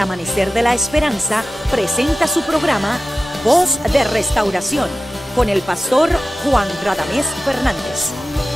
Amanecer de la Esperanza presenta su programa Voz de Restauración con el pastor Juan Radamés Fernández.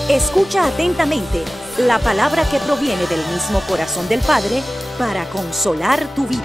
Escucha atentamente la palabra que proviene del mismo corazón del Padre para consolar tu vida.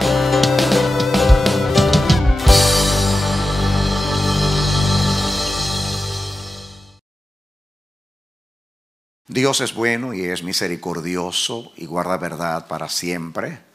Dios es bueno y es misericordioso y guarda verdad para siempre.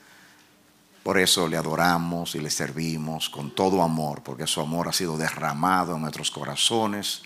Por eso le adoramos y le servimos con todo amor, porque su amor ha sido derramado en nuestros corazones.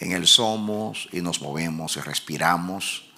En Él somos y nos movemos y respiramos.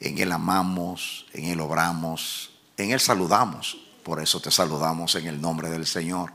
En Él amamos, en Él obramos, en Él saludamos. Por eso te saludamos en el nombre del Señor.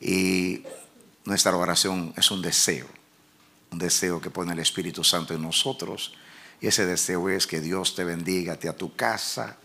Y nuestra oración es un deseo, un deseo que pone el Espíritu Santo en nosotros. Y ese deseo es que Dios te bendiga, te a tu casa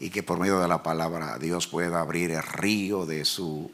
y que por medio de la palabra Dios pueda abrir el río de su,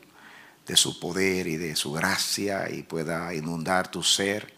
de su poder y de su gracia y pueda inundar tu ser,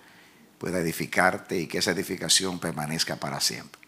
pueda edificarte y que esa edificación permanezca para siempre.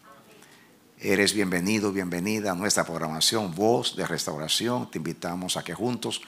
Eres bienvenido, bienvenida a nuestra programación Voz de Restauración. Te invitamos a que juntos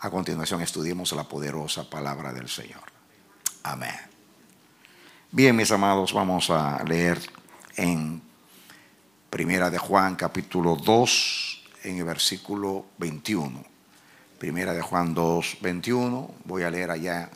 a continuación estudiemos la poderosa palabra del Señor. Amén. Bien, mis amados, vamos a leer en Primera de Juan capítulo 2 en el versículo 21. Primera de Juan 2, 21. Voy a leer allá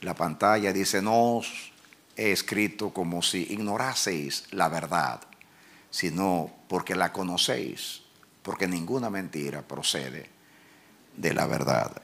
la pantalla. Dice, no os he escrito como si ignoraseis la verdad, sino porque la conocéis, porque ninguna mentira procede de la verdad.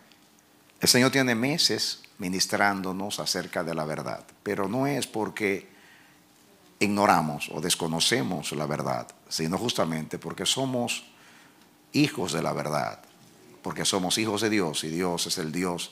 El Señor tiene meses ministrándonos acerca de la verdad, pero no es porque ignoramos o desconocemos la verdad, sino justamente porque somos hijos de la verdad, porque somos hijos de Dios y Dios es el Dios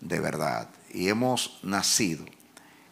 de verdad. Y hemos nacido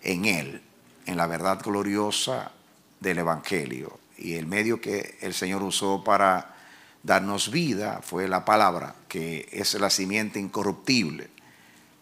en Él, en la verdad gloriosa del Evangelio. Y el medio que el Señor usó para darnos vida fue la palabra, que es la simiente incorruptible.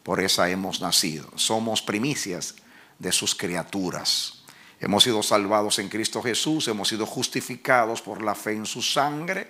Por esa hemos nacido. Somos primicias de sus criaturas. Hemos sido salvados en Cristo Jesús, hemos sido justificados por la fe en su sangre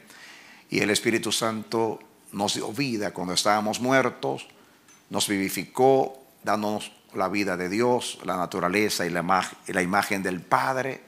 y el Espíritu Santo nos dio vida cuando estábamos muertos, nos vivificó, dándonos la vida de Dios, la naturaleza y la, imagen del Padre,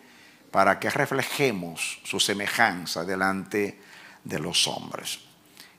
para que reflejemos su semejanza delante de los hombres.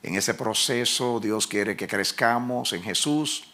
En ese proceso Dios quiere que crezcamos en Jesús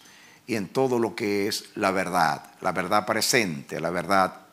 y en todo lo que es la verdad, la verdad presente, la verdad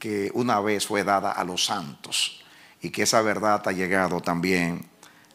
que una vez fue dada a los santos y que esa verdad ha llegado también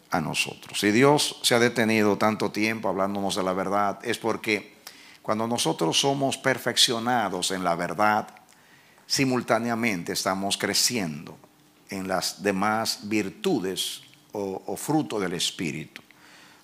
a nosotros. Si Dios se ha detenido tanto tiempo hablándonos de la verdad, es porque cuando nosotros somos perfeccionados en la verdad, simultáneamente estamos creciendo en las demás virtudes o, o fruto del Espíritu.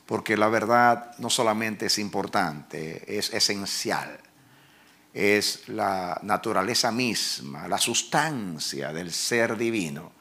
Porque la verdad no solamente es importante, es esencial es la naturaleza misma, la sustancia del ser divino,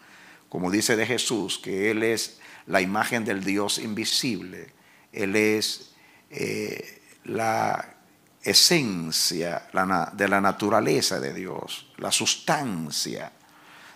como dice de Jesús, que Él es la imagen del Dios invisible, Él es eh, la esencia de la naturaleza de Dios, la sustancia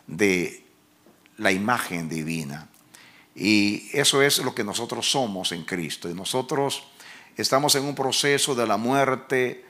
de la imagen divina. Y eso es lo que nosotros somos en Cristo. Y nosotros estamos en un proceso de la muerte,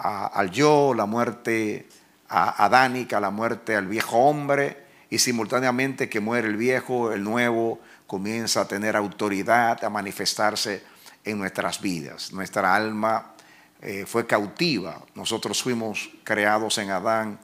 al yo, la muerte adánica, la muerte al viejo hombre, y simultáneamente que muere el viejo, el nuevo comienza a tener autoridad, a manifestarse en nuestras vidas. Nuestra alma eh, fue cautiva, nosotros fuimos creados en Adán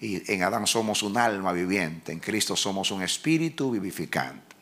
y en Adán somos un alma viviente, en Cristo somos un espíritu vivificante.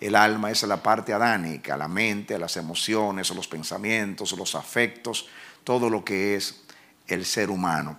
El alma es la parte adánica, la mente, las emociones, los pensamientos, los afectos, todo lo que es el ser humano.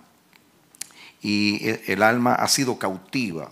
Y el alma ha sido cautiva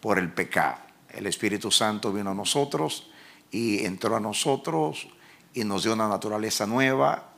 por el pecado. El Espíritu Santo vino a nosotros y entró a nosotros y nos dio una naturaleza nueva.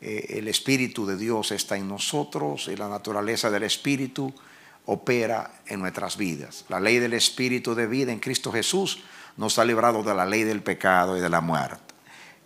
Eh, el Espíritu de Dios está en nosotros y la naturaleza del Espíritu opera en nuestras vidas. La ley del Espíritu de vida en Cristo Jesús nos ha librado de la ley del pecado y de la muerte.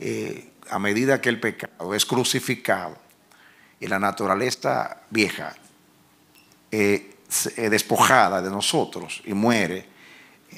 Eh, a medida que el pecado es crucificado y la naturaleza vieja eh, eh, despojada de nosotros y muere,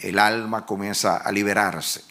el alma comienza a liberarse.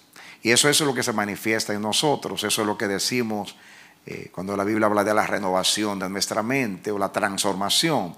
Y eso, es lo que se manifiesta en nosotros, eso es lo que decimos eh, cuando la Biblia habla de la renovación de nuestra mente o la transformación.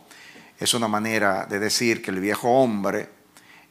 Es una manera de decir que el viejo hombre,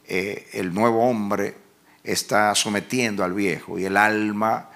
el nuevo hombre, está sometiendo al viejo y el alma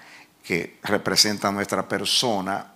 que representa nuestra persona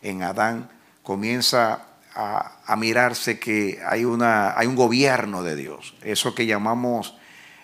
en Adán comienza a, mirarse que hay, una, hay un gobierno de Dios. Eso que llamamos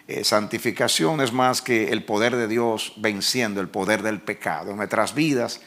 eh, santificación es más que el poder de Dios venciendo el poder del pecado en nuestras vidas.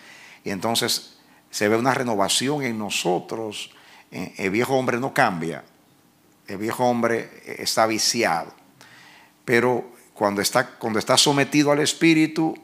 Y entonces se ve una renovación en nosotros. Eh, El viejo hombre no cambia. El viejo hombre eh, está viciado. Pero cuando está, cuando está sometido al Espíritu,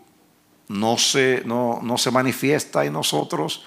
no se, no, no se manifiesta en nosotros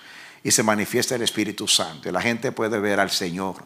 y se manifiesta el Espíritu Santo. Y la gente puede ver al Señor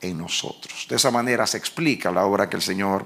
en nosotros. De esa manera se explica la obra que el Señor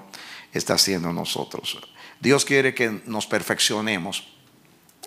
está haciendo en nosotros. Dios quiere que nos perfeccionemos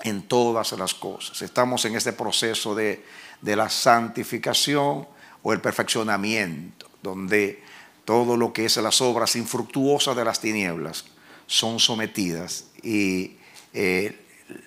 en todas las cosas. Estamos en este proceso de, de la santificación o el perfeccionamiento, donde todo lo que es las obras infructuosas de las tinieblas son sometidas y eh,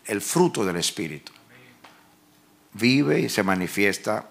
el fruto del Espíritu vive y se manifiesta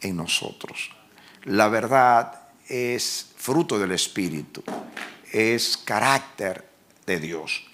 en nosotros. La verdad es fruto del Espíritu, es carácter de Dios.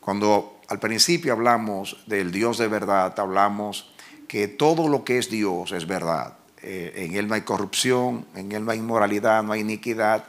Cuando al principio hablamos del Dios de verdad, hablamos que todo lo que es Dios es verdad. Eh, en Él no hay corrupción, en Él no hay inmoralidad, no hay iniquidad.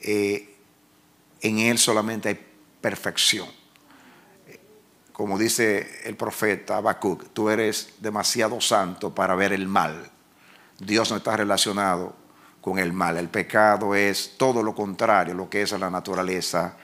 Eh, en Él solamente hay perfección. Como dice el profeta Habacuc, tú eres demasiado santo para ver el mal. Dios no está relacionado con el mal. El pecado es todo lo contrario, lo que es la naturaleza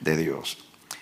de Dios.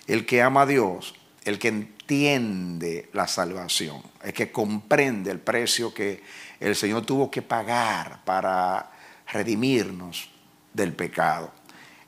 El que ama a Dios, el que entiende la salvación, el que comprende el precio que el Señor tuvo que pagar para redimirnos del pecado.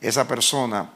Esa persona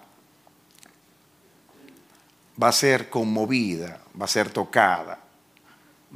va a ser conmovida, va a ser tocada,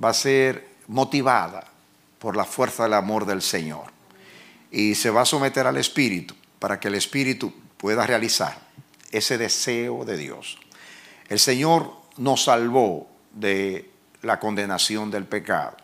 va a ser motivada por la fuerza del amor del Señor. Y se va a someter al Espíritu para que el Espíritu pueda realizar ese deseo de Dios. El Señor nos salvó de la condenación del pecado.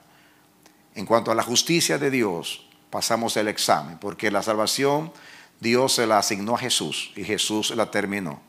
En cuanto a la justicia de Dios, pasamos el examen, porque la salvación Dios se la asignó a Jesús y Jesús la terminó.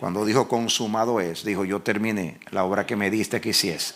Cuando dijo consumado es, dijo yo terminé la obra que me diste que hiciese.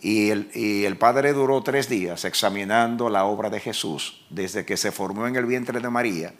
Y el, y el Padre duró tres días examinando la obra de Jesús, desde que se formó en el vientre de María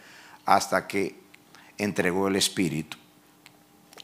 hasta que entregó el Espíritu.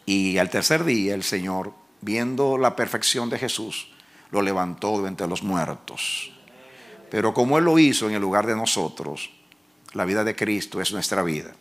Y al tercer día el Señor, viendo la perfección de Jesús, lo levantó de entre los muertos. Pero como Él lo hizo en el lugar de nosotros, la vida de Cristo es nuestra vida.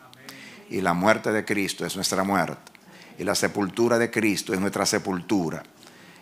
Y la muerte de Cristo es nuestra muerte. Y la sepultura de Cristo es nuestra sepultura.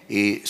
Y,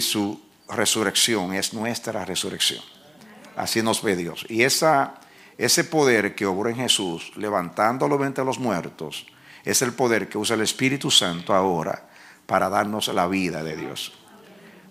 su resurrección es nuestra resurrección. Así nos ve Dios. Y ese poder que obró en Jesús, levantándolo entre los muertos, es el poder que usa el Espíritu Santo ahora para darnos la vida de Dios.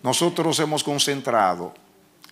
Nosotros hemos concentrado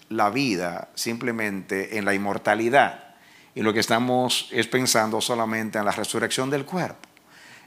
la vida simplemente en la inmortalidad y lo que estamos es pensando solamente en la resurrección del cuerpo.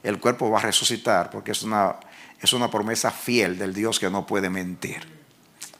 El cuerpo va a resucitar porque es una, es una promesa fiel del Dios que no puede mentir.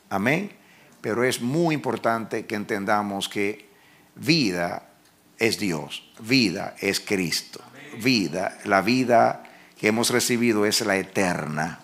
Amén. Pero es muy importante que entendamos que vida es Dios, vida es Cristo, vida, la vida que hemos recibido es la eterna.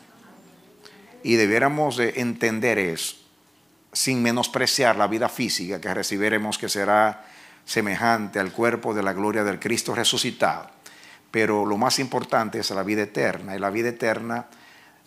Y debiéramos de entender eso, sin menospreciar la vida física que recibiremos, que será semejante al cuerpo de la gloria del Cristo resucitado. Pero lo más importante es la vida eterna, y la vida eterna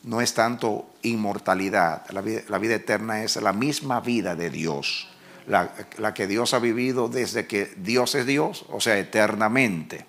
no es tanto inmortalidad, la vida, la vida, eterna es la misma vida de Dios. la, la que Dios ha vivido desde que Dios es Dios, o sea, eternamente.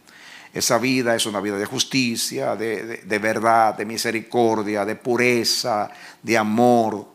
Esa vida es una vida de justicia, de, de- verdad, de misericordia, de pureza, de amor,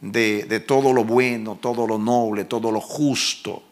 de, de todo lo bueno, todo lo noble, todo lo justo.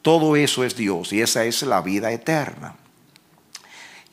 Todo eso es Dios y esa es la vida eterna.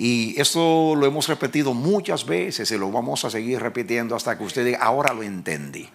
Y esto lo hemos repetido muchas veces y lo vamos a seguir repitiendo hasta que usted diga, ahora lo entendí.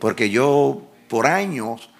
Porque yo por años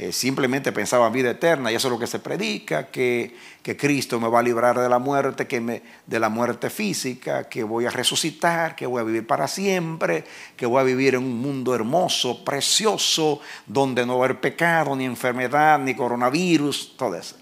eh, simplemente pensaba en vida eterna y eso es lo que se predica, que, que Cristo me va a librar de la muerte, que me, de la muerte física, que voy a resucitar, que voy a vivir para siempre, que voy a vivir en un mundo hermoso, precioso, donde no va a haber pecado, ni enfermedad, ni coronavirus, todo eso.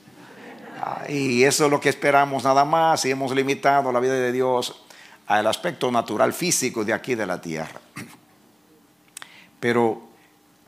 Ah, Y eso es lo que esperamos nada más y hemos limitado la vida de Dios al aspecto natural físico de aquí de la tierra. Pero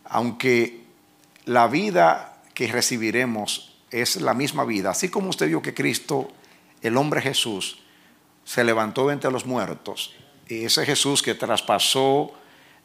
aunque la vida que recibiremos es la misma vida, así como usted vio que Cristo, el hombre Jesús, se levantó entre los muertos, y ese Jesús que traspasó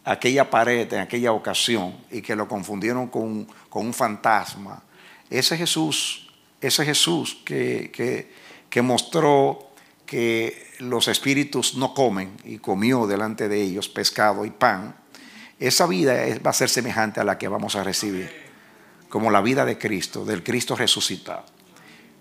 aquella pared en aquella ocasión y que lo confundieron con, con un fantasma, ese Jesús, ese Jesús que, que, mostró que los espíritus no comen y comió delante de ellos pescado y pan, esa vida va a ser semejante a la que vamos a recibir, como la vida de Cristo, del Cristo resucitado.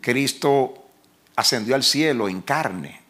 Cristo ascendió al cielo en carne,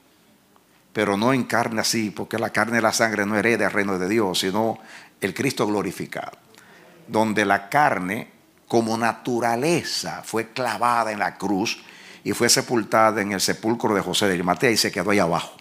pero no en carne así, porque la carne y la sangre no hereda el reino de Dios, sino el Cristo glorificado, donde la carne como naturaleza fue clavada en la cruz y fue sepultada en el sepulcro de José de Arimatea y se quedó ahí abajo.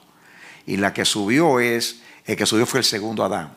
Y la que subió es, el que subió fue el segundo Adán.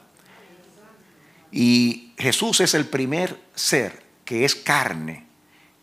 Y Jesús es el primer ser que es carne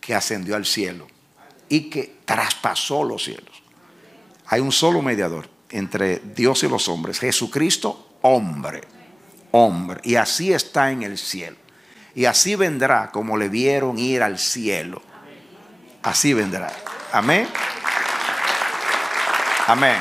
que ascendió al cielo y que traspasó los cielos. Hay un solo mediador entre Dios y los hombres, Jesucristo, hombre, hombre. Y así está en el cielo. Y así vendrá como le vieron ir al cielo. Así vendrá. Amén. Amén.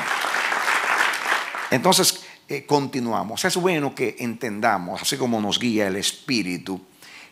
Entonces, eh, continuamos. Es bueno que entendamos, así como nos guía el Espíritu,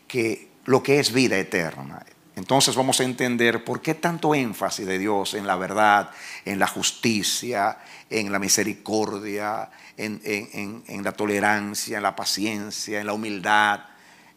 que lo que es vida eterna. Entonces vamos a entender por qué tanto énfasis de Dios en la verdad, en la justicia, en la misericordia, en, en- en- en la tolerancia, en la paciencia, en la humildad,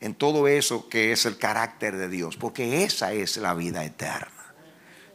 en todo eso que es el carácter de Dios, porque esa es la vida eterna.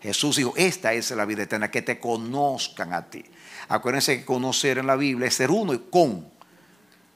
Jesús dijo, esta es la vida eterna, que te conozcan a ti. Acuérdense que conocer en la Biblia es ser uno con.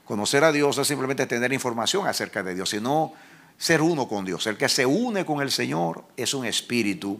Conocer a Dios es simplemente tener información acerca de Dios, sino ser uno con Dios. El que se une con el Señor es un espíritu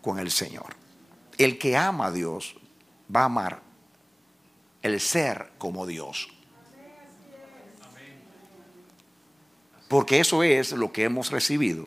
con el Señor. El que ama a Dios va a amar el ser como Dios. Porque eso es lo que hemos recibido.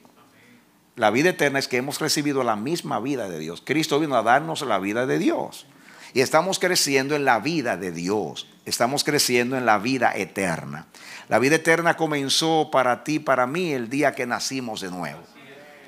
La vida eterna es que hemos recibido la misma vida de Dios. Cristo vino a darnos la vida de Dios. Y estamos creciendo en la vida de Dios. Estamos creciendo en la vida eterna. La vida eterna comenzó para ti, para mí, el día que nacimos de nuevo.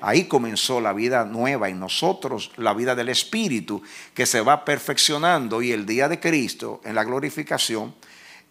Ahí comenzó la vida nueva en nosotros, la vida del Espíritu, que se va perfeccionando. Y el día de Cristo, en la glorificación,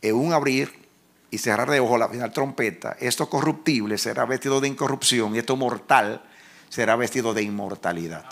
en un abrir y cerrar de ojos la final trompeta, esto corruptible será vestido de incorrupción y esto mortal será vestido de inmortalidad.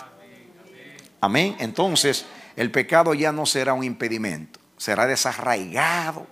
Amén. Entonces, el pecado ya no será un impedimento, será desarraigado.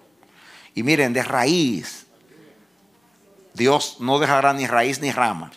Y miren, de raíz, Dios no dejará ni raíz ni rama.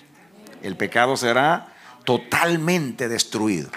El pecado será totalmente destruido.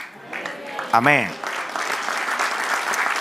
Amén.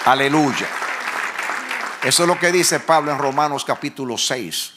Aleluya. Eso es lo que dice Pablo en Romanos capítulo 6.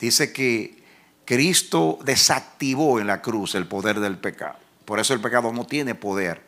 Dice que Cristo desactivó en la cruz el poder del pecado. Por eso el pecado no tiene poder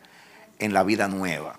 en la vida nueva.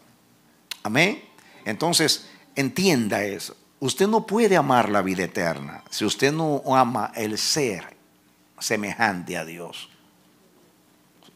Amén. Entonces, entienda eso. Usted no puede amar la vida eterna si usted no ama el ser semejante a Dios.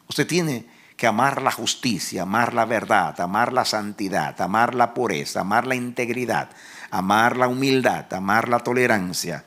Usted tiene que amar la justicia, amar la verdad, amar la santidad, amar la pureza, amar la integridad, amar la humildad, amar la tolerancia,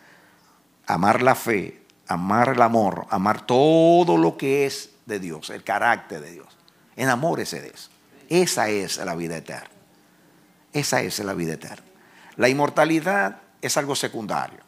amar la fe, amar el amor, amar todo lo que es de Dios, el carácter de Dios. Enamórese de eso. Esa es la vida eterna. Esa es la vida eterna. La inmortalidad es algo secundario.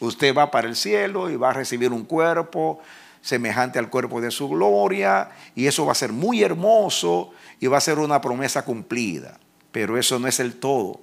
Usted va para el cielo y va a recibir un cuerpo semejante al cuerpo de su gloria y eso va a ser muy hermoso y va a ser una promesa cumplida. Pero eso no es el todo.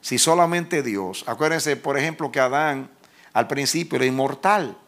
Si solamente Dios, acuérdense por ejemplo que Adán al principio era inmortal,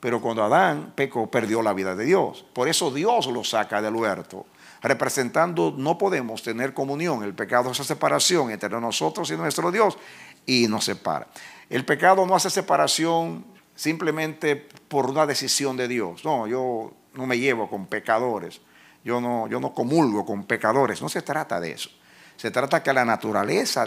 pero cuando Adán pecó perdió la vida de Dios. Por eso Dios lo saca del huerto, representando no podemos tener comunión, el pecado es la separación entre nosotros y nuestro Dios y nos separa. El pecado no hace separación simplemente por una decisión de Dios. No, yo no me llevo con pecadores. Yo no, yo no comulgo con pecadores. No se trata de eso. Se trata que la naturaleza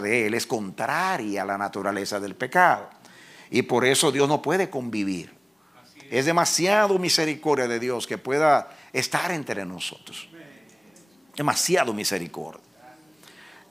de Él es contraria a la naturaleza del pecado. Y por eso Dios no puede convivir. Es demasiado misericordia de Dios que pueda estar entre nosotros. Demasiado misericordia.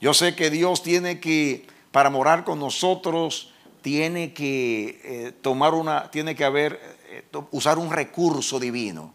Yo sé que Dios tiene que, para morar con nosotros, tiene que eh, tomar una, tiene que haber, eh, usar un recurso divino.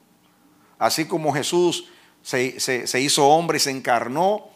Así como Jesús se, se hizo hombre y se encarnó,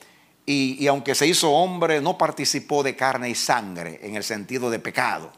y, y, aunque se hizo hombre, no participó de carne y sangre en el sentido de pecado.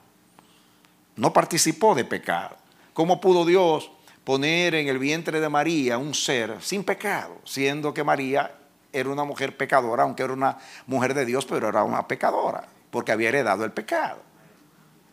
No participó de pecado. ¿Cómo pudo Dios poner en el vientre de María un ser sin pecado, siendo que María era una mujer pecadora, aunque era una mujer de Dios, pero era una pecadora, porque había heredado el pecado?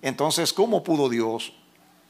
Entonces, ¿cómo pudo Dios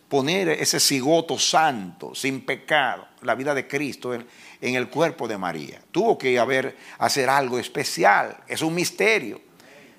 poner ese cigoto santo, sin pecado, la vida de Cristo en, el cuerpo de María? Tuvo que haber, hacer algo especial, es un misterio.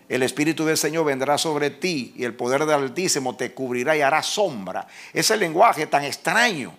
El Espíritu del Señor vendrá sobre ti y el poder del Altísimo te cubrirá y hará sombra. Ese lenguaje tan extraño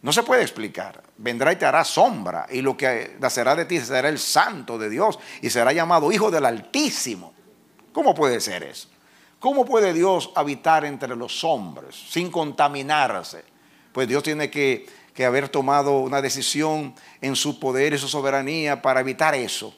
no se puede explicar. Vendrá y te hará sombra y lo que nacerá de ti será el santo de Dios y será llamado Hijo del Altísimo. ¿Cómo puede ser eso? ¿Cómo puede Dios habitar entre los hombres sin contaminarse? Pues Dios tiene que, que, haber tomado una decisión en su poder y su soberanía para evitar eso.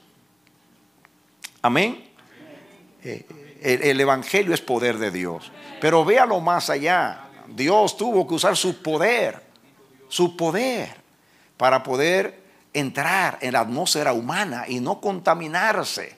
Amén. Eh, el, el, Evangelio es poder de Dios. Pero véalo más allá. Dios tuvo que usar su poder, su poder, para poder entrar en la atmósfera humana y no contaminarse.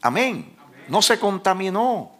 Amén no se contaminó.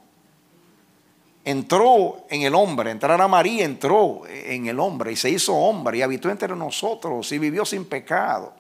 Entró en el hombre, entrar a María entró en el hombre y se hizo hombre y habitó entre nosotros y vivió sin pecado.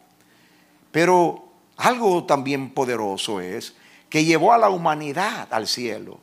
Pero algo también poderoso es que llevó a la humanidad al cielo.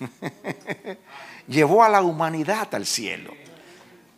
llevó a la humanidad al cielo.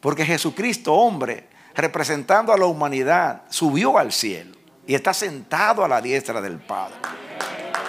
Porque Jesucristo, hombre, representando a la humanidad, subió al cielo y está sentado a la diestra del Padre.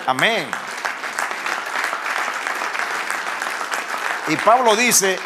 Amén. Y Pablo dice,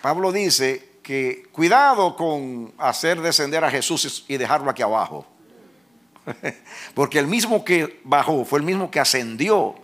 Pablo dice que cuidado con hacer descender a Jesús y dejarlo aquí abajo. Porque el mismo que bajó fue el mismo que ascendió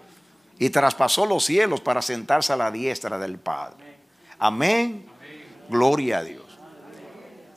y traspasó los cielos para sentarse a la diestra del Padre. Amén. Gloria a Dios.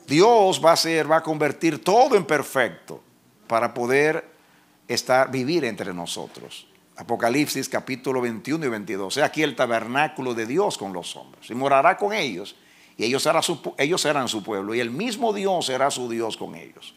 Dios va a hacer, va a convertir todo en perfecto para poder estar, vivir entre nosotros. Apocalipsis capítulo 21 y 22. Sea aquí el tabernáculo de Dios con los hombres. Y morará con ellos. Y ellos, serán su, ellos serán su pueblo. Y el mismo Dios será su Dios con ellos.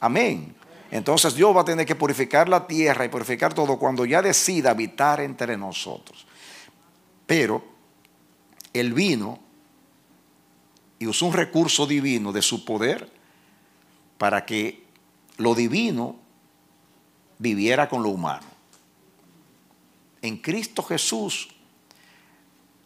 Amén. Entonces Dios va a tener que purificar la tierra y purificar todo cuando ya decida habitar entre nosotros. Pero Él vino y usó un recurso divino de su poder para que lo divino viviera con lo humano. En Cristo Jesús,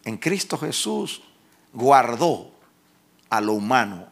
en Cristo Jesús guardó a lo humano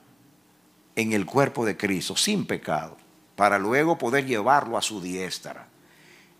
en el cuerpo de Cristo sin pecado, para luego poder llevarlo a su diestra.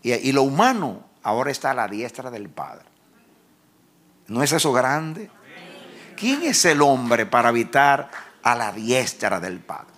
Y, lo humano ahora está a la diestra del Padre. ¿No es eso grande? ¿Quién es el hombre para habitar a la diestra del Padre?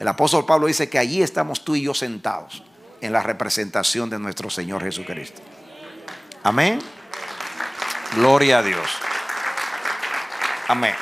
El apóstol Pablo dice que allí estamos tú y yo sentados en la representación de nuestro Señor Jesucristo. Amén. Gloria a Dios. Amén.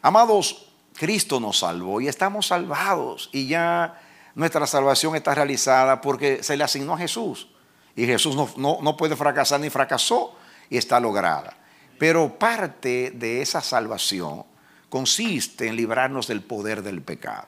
Amados, Cristo nos salvó y estamos salvados y ya nuestra salvación está realizada porque se le asignó a Jesús. Y Jesús no, no, no puede fracasar ni fracasó y está lograda. Pero parte de esa salvación consiste en librarnos del poder del pecado.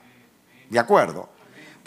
¿De acuerdo?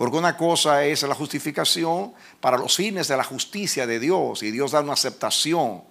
Porque una cosa es la justificación para los fines de la justicia de Dios y Dios da una aceptación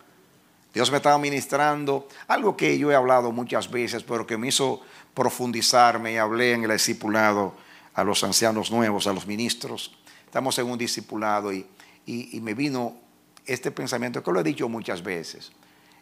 Dios me estaba ministrando algo que yo he hablado muchas veces, pero que me hizo profundizarme y hablé en el discipulado a los ancianos nuevos, a los ministros. Estamos en un discipulado y, y, y me vino este pensamiento que lo he dicho muchas veces.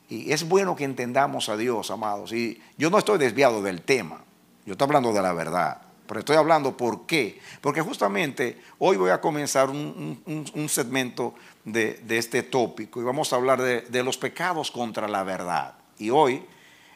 Y es bueno que entendamos a Dios, amados. Y yo no estoy desviado del tema, yo estoy hablando de la verdad. Pero estoy hablando por qué. Porque justamente hoy voy a comenzar un, segmento de, de, este tópico y vamos a hablar de, de los pecados contra la verdad. Y hoy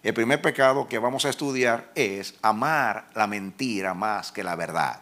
el primer pecado que vamos a estudiar es amar la mentira más que la verdad.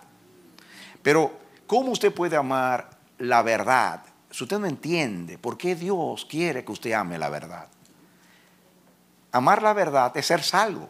Pero, ¿cómo usted puede amar la verdad si usted no entiende por qué Dios quiere que usted ame la verdad? Amar la verdad es ser salvo.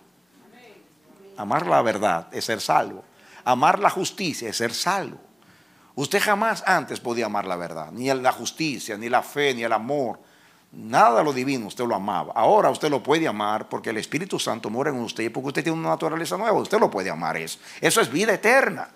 Amar la verdad es ser salvo. Amar la justicia es ser salvo. Usted jamás antes podía amar la verdad, ni la justicia, ni la fe, ni el amor. Nada de lo divino usted lo amaba. Ahora usted lo puede amar porque el Espíritu Santo mora en usted y porque usted tiene una naturaleza nueva. Usted lo puede amar eso. Eso es vida eterna.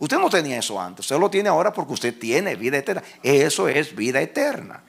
Usted no tenía eso antes. Usted lo tiene ahora porque usted tiene vida eterna. Eso es vida eterna.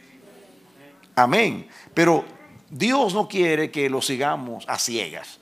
Amén. Pero Dios no quiere que lo sigamos a ciegas.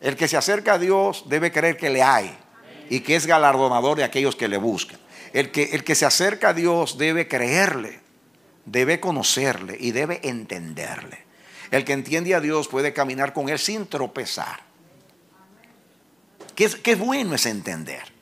El que se acerca a Dios debe creer que le hay y que es galardonador de aquellos que le buscan. El que, el que se acerca a Dios debe creerle, debe conocerle y debe entenderle. El que entiende a Dios puede caminar con Él sin tropezar. Qué, qué bueno es entender.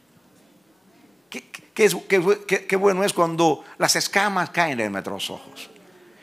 Qué, qué, qué, bueno es cuando las escamas caen en nuestros ojos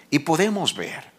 y podemos ver.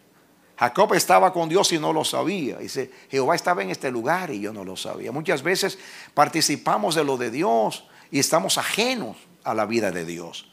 Jacob estaba con Dios y no lo sabía. Dice, Jehová estaba en este lugar y yo no lo sabía. Muchas veces participamos de lo de Dios y estamos ajenos a la vida de Dios.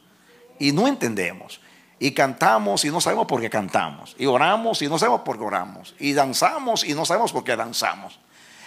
Y no entendemos. Y cantamos y no sabemos por qué cantamos. Y oramos y no sabemos por qué oramos. Y danzamos y no sabemos por qué danzamos.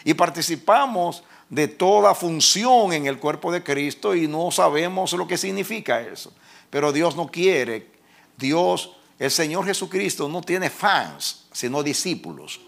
Y participamos de toda función en el cuerpo de Cristo y no sabemos lo que significa eso. Pero Dios no quiere. Dios el Señor Jesucristo no tiene fans, sino discípulos.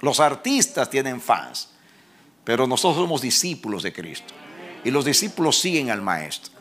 Los artistas tienen fans, pero nosotros somos discípulos de Cristo. Y los discípulos siguen al Maestro.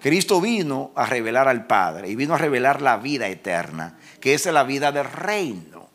Cristo vino a revelar al Padre y vino a revelar la vida eterna, que es la vida del reino.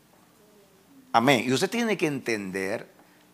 Amén. Y usted tiene que entender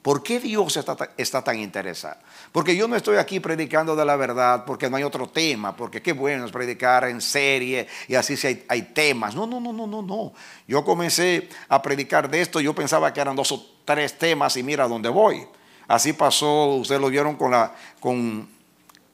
¿Por qué Dios está, está, tan interesado? Porque yo no estoy aquí predicando de la verdad porque no hay otro tema, porque qué bueno es predicar en serie y así si hay, hay, temas. No, no, no, no, no, no. Yo comencé a predicar de esto, yo pensaba que eran dos o tres temas y mira dónde voy. Así pasó, ustedes lo vieron con la, con,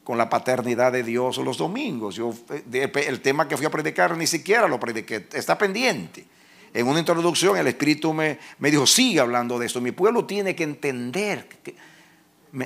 con la paternidad de Dios los domingos. Yo, el tema que fui a predicar ni siquiera lo prediqué, está pendiente en una introducción el Espíritu me, me dijo, sigue hablando de esto. Mi pueblo tiene que entender,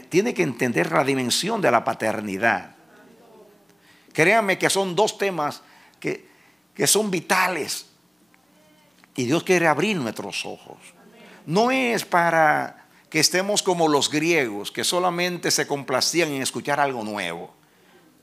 tiene que entender la dimensión de la paternidad. Créanme que son dos temas que, que son vitales. Y Dios quiere abrir nuestros ojos. No es para que estemos como los griegos, que solamente se complacían en escuchar algo nuevo.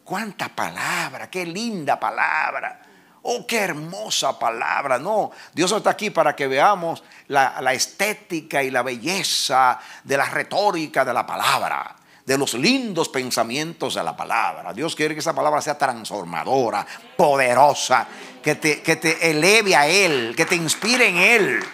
Cuánta palabra, qué linda palabra. Oh, qué hermosa palabra. No, Dios está aquí para que veamos la, estética y la belleza de la retórica de la palabra, de los lindos pensamientos de la palabra. Dios quiere que esa palabra sea transformadora, poderosa, que te, que te eleve a Él, que te inspire en Él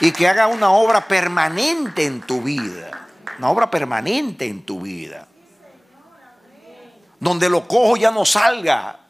y que haga una obra permanente en tu vida. Una obra permanente en tu vida. Donde lo cojo ya no salga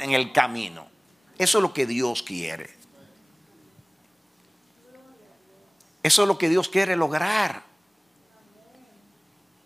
en el camino. Eso es lo que Dios quiere. Eso es lo que Dios quiere lograr.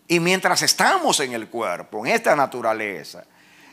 Y mientras estamos en el cuerpo, en esta naturaleza,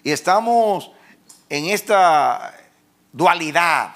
y estamos en esta dualidad,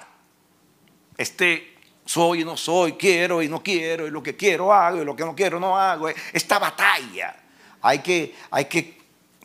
este soy y no soy, quiero y no quiero, y lo que quiero hago, y lo que no quiero no hago, esta batalla, hay que, hay que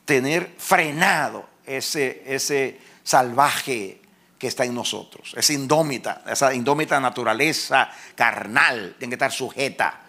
tener frenado ese, ese salvaje que está en nosotros. Esa indómita, esa indómita naturaleza carnal tiene que estar sujeta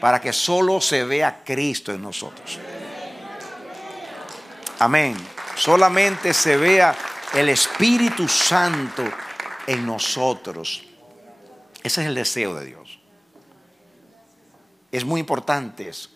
para que solo se vea Cristo en nosotros. Amén. Solamente se vea el Espíritu Santo en nosotros. Ese es el deseo de Dios. Es muy importante eso.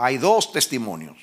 Hay dos testimonios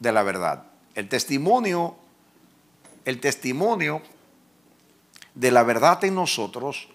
de la verdad. El testimonio, el testimonio de la verdad en nosotros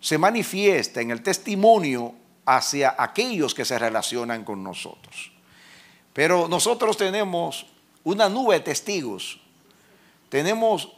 se manifiesta en el testimonio hacia aquellos que se relacionan con nosotros. Pero nosotros tenemos una nube de testigos. Tenemos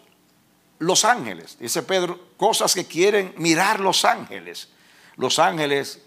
los ángeles, dice Pedro, cosas que quieren mirar los ángeles. Los ángeles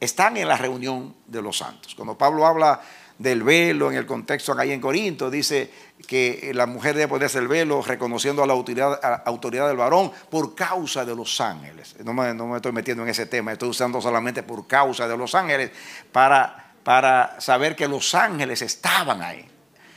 están en la reunión de los santos. Cuando Pablo habla del velo en el contexto ahí en Corinto, dice que la mujer debe ponerse el velo reconociendo a la autoridad, del varón por causa de los ángeles. No me, estoy metiendo en ese tema, estoy usando solamente por causa de los ángeles para, para saber que los ángeles estaban ahí.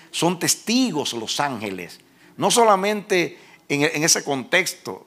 Son testigos los ángeles, no solamente en, ese contexto,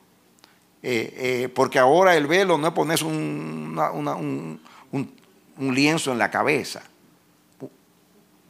eh, eh, porque ahora el velo no es ponerse un, un, lienzo en la cabeza,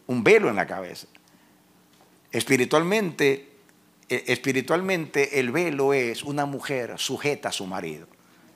un velo en la cabeza. Espiritualmente, eh, espiritualmente el velo es una mujer sujeta a su marido.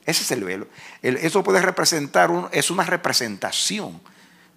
Ese es el velo. El, eso puede representar, un, es una representación,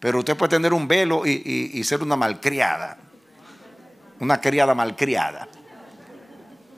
pero usted puede tener un velo y, y, y ser una malcriada, una criada malcriada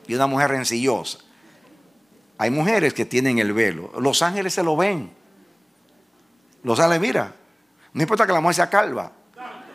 y una mujer rencillosa. Hay mujeres que tienen el velo. Los ángeles se lo ven. Los ángeles, mira, no importa que la mujer sea calva.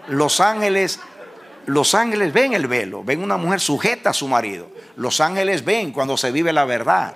Los ángeles, los ángeles ven el velo, ven una mujer sujeta a su marido. Los ángeles ven cuando se vive la verdad,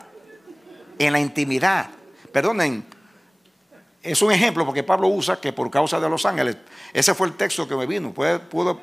en la intimidad. Perdonen, es un ejemplo porque Pablo usa que por causa de los ángeles, ese fue el texto que me vino. Puede, pudo,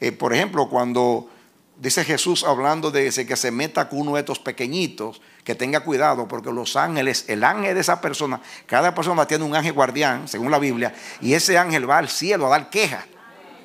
eh, por ejemplo, cuando dice Jesús hablando de ese que se meta con uno de estos pequeñitos, que tenga cuidado, porque los ángeles, el ángel de esa persona, cada persona tiene un ángel guardián, según la Biblia, y ese ángel va al cielo a dar queja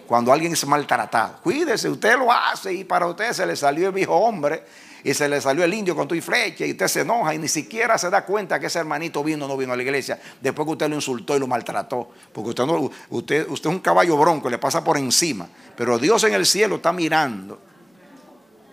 cuando alguien es maltratado. Cuídese, usted lo hace y para usted se le salió el viejo hombre y se le salió el indio con tu y flecha y usted se enoja y ni siquiera se da cuenta que ese hermanito vino o no vino a la iglesia después que usted lo insultó y lo maltrató. Porque usted, no, usted, usted es un caballo bronco, le pasa por encima. Pero Dios en el cielo está mirando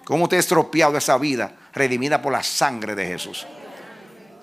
cómo usted ha estropeado esa vida redimida por la sangre de Jesús.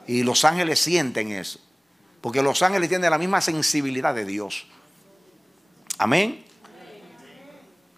Y los ángeles sienten eso. Porque los ángeles tienen la misma sensibilidad de Dios. Amén.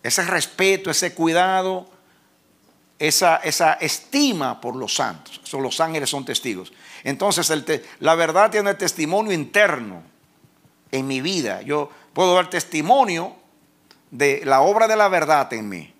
Ese respeto, ese cuidado, esa, esa estima por los santos. Los ángeles son testigos. Entonces, el te, la verdad tiene testimonio interno en mi vida. Yo puedo dar testimonio de la obra de la verdad en mí.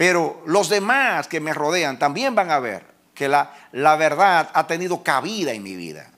Pero los demás que me rodean también van a ver que la, la verdad ha tenido cabida en mi vida,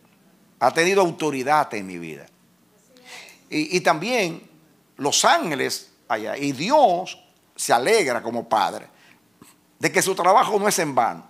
ha tenido autoridad en mi vida. Y, y también los ángeles allá, y Dios se alegra como Padre de que su trabajo no es en vano,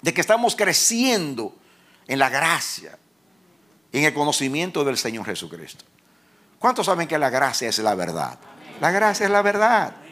de que estamos creciendo en la gracia, en el conocimiento del Señor Jesucristo. ¿Cuántos saben que la gracia es la verdad? La gracia es la verdad.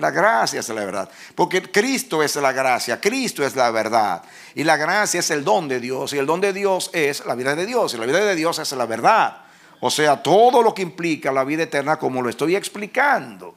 La gracia es la verdad. Porque Cristo es la gracia, Cristo es la verdad. Y la gracia es el don de Dios. Y el don de Dios es la vida de Dios. Y la vida de Dios es la verdad. O sea, todo lo que implica la vida eterna como lo estoy explicando.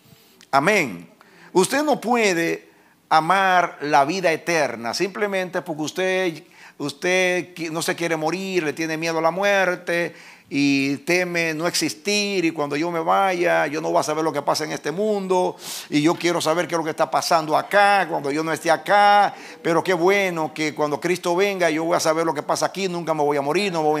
Amén. Usted no puede amar la vida eterna simplemente porque usted, usted no se quiere morir, le tiene miedo a la muerte y teme no existir y cuando yo me vaya yo no voy a saber lo que pasa en este mundo y yo quiero saber qué es lo que está pasando acá cuando yo no esté acá, pero qué bueno que cuando Cristo venga yo voy a saber lo que pasa aquí, nunca me voy a morir, no me voy a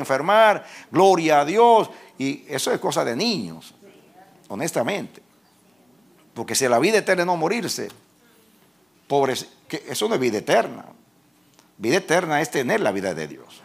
enfermar, gloria a Dios y eso es cosa de niños, honestamente. Porque si la vida eterna es no morirse, pobre, eso no es vida eterna. Vida eterna es tener la vida de Dios.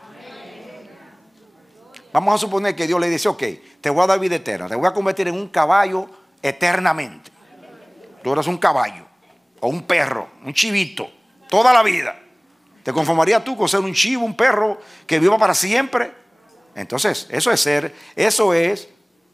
Vamos a suponer que Dios le dice, ok, te voy a dar vida eterna, te voy a convertir en un caballo eternamente. Tú eres un caballo, o un perro, un chivito, toda la vida. ¿Te conformarías tú con ser un chivo, un perro que viva para siempre? Entonces, eso es ser, eso es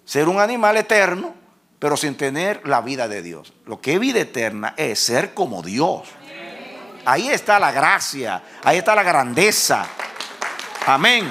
ser un animal eterno, pero sin tener la vida de Dios. Lo que es vida eterna es ser como Dios. Ahí está la gracia, ahí está la grandeza. Amén.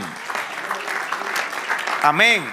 Amén.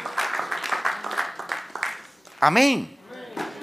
Amén.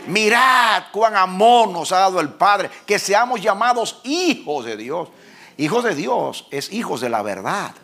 Mirad cuán amor nos ha dado el Padre, que seamos llamados hijos de Dios. Hijos de Dios es hijos de la verdad.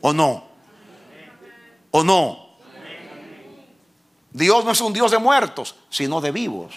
¿O no? ¿O no? Dios no es un Dios de muertos, sino de vivos.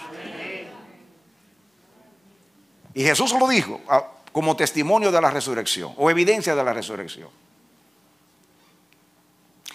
Y Jesús lo dijo ah, como testimonio de la resurrección o evidencia de la resurrección.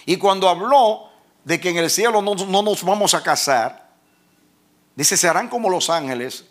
Y cuando habló de que en el cielo no, no nos vamos a casar, dice, serán como los ángeles,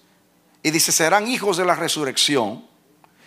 y dice, serán hijos de la resurrección.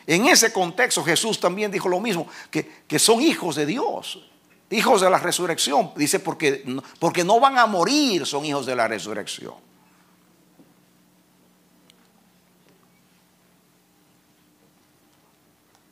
En ese contexto Jesús también dijo lo mismo, que, que son hijos de Dios, hijos de la resurrección. Dice, porque, porque no van a morir, son hijos de la resurrección.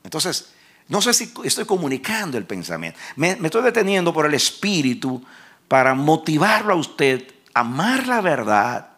Entonces, no sé si estoy comunicando el pensamiento. Me, estoy deteniendo por el Espíritu para motivarlo a usted a amar la verdad.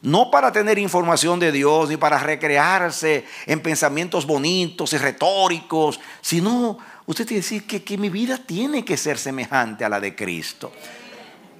No para tener información de Dios ni para recrearse en pensamientos bonitos y retóricos, sino usted tiene que decir que, que mi vida tiene que ser semejante a la de Cristo.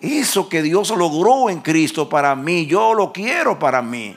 Eso que Dios logró en Cristo para mí, yo lo quiero para mí.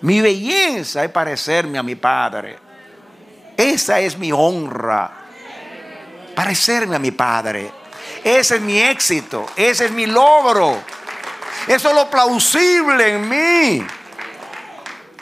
Mi belleza es parecerme a mi Padre. Esa es mi honra. Parecerme a mi Padre. Ese es mi éxito. Ese es mi logro. Eso es lo plausible en mí.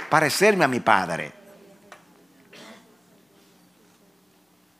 Parecerme a mi Padre.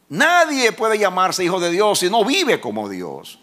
Nadie puede llamarse hijo de Dios si no vive como Dios.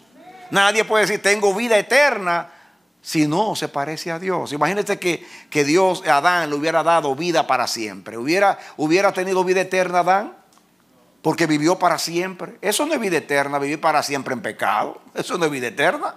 Nadie puede decir tengo vida eterna si no se parece a Dios. Imagínate que, que Dios a Adán le hubiera dado vida para siempre. ¿Hubiera, ¿Hubiera tenido vida eterna Adán? Porque vivió para siempre. Eso no es vida eterna, vivir para siempre en pecado. Eso no es vida eterna.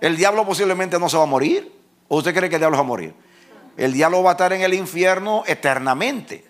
El diablo posiblemente no se va a morir. ¿O usted cree que el diablo va a morir? El diablo va a estar en el infierno eternamente.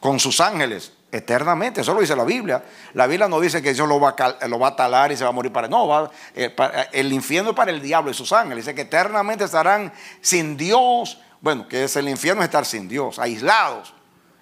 Con sus ángeles eternamente. Eso lo dice la Biblia. La Biblia no dice que Dios lo va a, talar y se va a morir para. No, va, eh, para, el infierno es para el diablo y sus ángeles. Dice que eternamente estarán sin Dios. Bueno, que es el infierno estar sin Dios, aislados.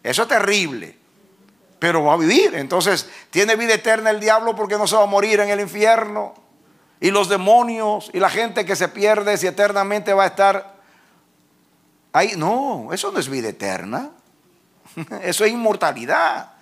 Eso es terrible. Pero va a vivir. Entonces, tiene vida eterna el diablo porque no se va a morir en el infierno. Y los demonios y la gente que se pierde si eternamente va a estar ahí. No, eso no es vida eterna. Eso es inmortalidad.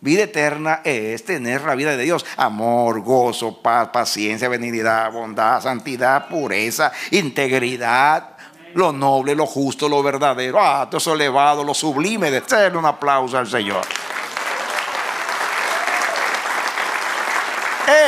Vida eterna es tener la vida de Dios. Amor, gozo, paz, paciencia, benignidad, bondad, santidad, pureza, integridad, lo noble, lo justo, lo verdadero. Ah, todo eso elevado, lo sublime de hacerle un aplauso al Señor.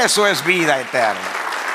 Eso es vida eterna.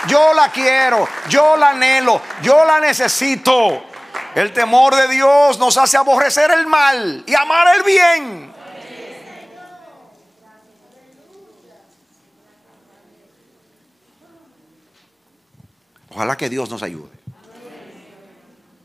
Yo la quiero, yo la anhelo, yo la necesito. El temor de Dios nos hace aborrecer el mal y amar el bien. Ojalá que Dios nos ayude.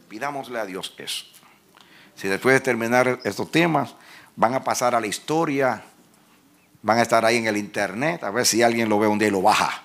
Pidámosle a Dios eso. Si después de terminar estos temas van a pasar a la historia, van a estar ahí en el internet, a ver si alguien lo ve un día y lo baja.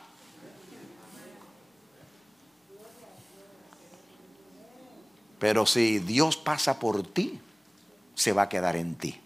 Pero si Dios pasa por ti, se va a quedar en ti.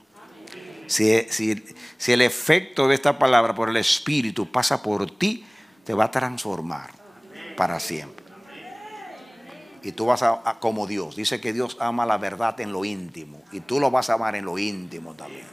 Si, si, si, el efecto de esta palabra por el Espíritu pasa por ti, te va a transformar para siempre. Y tú vas a, como Dios. Dice que Dios ama la verdad en lo íntimo. Y tú lo vas a amar en lo íntimo también.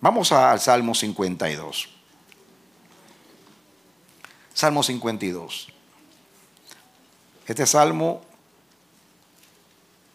Vamos al Salmo 52. Salmo 52. Este salmo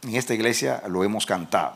en esta iglesia lo hemos cantado.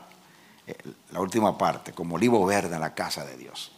Eh, la última parte, como olivo verde en la casa de Dios.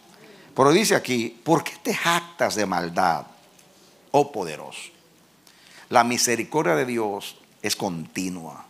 Pero dice aquí, ¿por qué te jactas de maldad, oh poderoso? La misericordia de Dios es continua.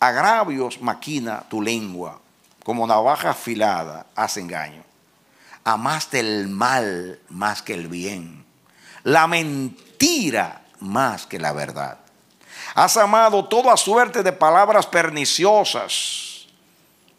Agravios maquina tu lengua, como navaja afilada hace engaño. Amaste el mal más que el bien, la mentira más que la verdad. Has amado toda suerte de palabras perniciosas,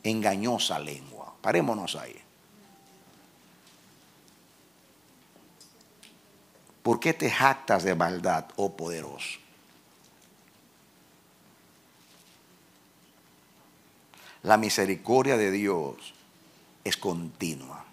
engañosa lengua. Parémonos ahí. ¿Por qué te jactas de maldad, oh poderoso? La misericordia de Dios es continua.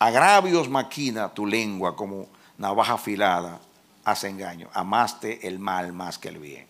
Agravios maquina tu lengua como navaja afilada hace engaño. Amaste el mal más que el bien.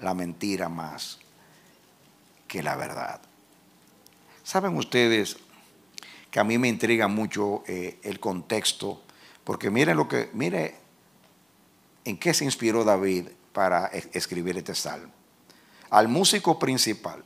La mentira más que la verdad. ¿Saben ustedes que a mí me intriga mucho eh, el contexto? Porque miren lo que, mire en qué se inspiró David para es- escribir este salmo. Al músico principal,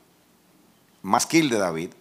masquil de David,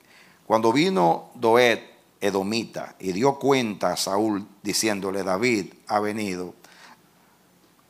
cuando vino Doed, Edomita, y dio cuenta a Saúl diciéndole, David ha venido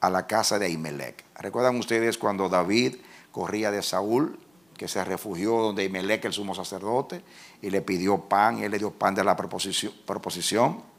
a la casa de Ahimelech. ¿Recuerdan ustedes cuando David corría de Saúl, que se refugió donde Ahimelech, el sumo sacerdote, y le pidió pan, y él le dio pan de la proposición, proposición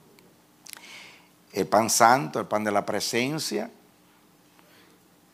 el pan santo, el pan de la presencia.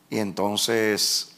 Y entonces,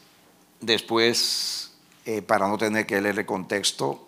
después, eh, para no tener que leer el contexto,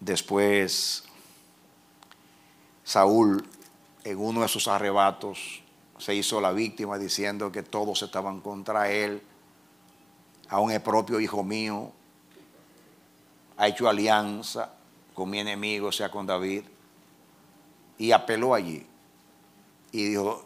después Saúl, en uno de sus arrebatos, se hizo la víctima diciendo que todos estaban contra él, aún el propio hijo mío ha hecho alianza con mi enemigo, o sea, con David, y apeló allí y dijo,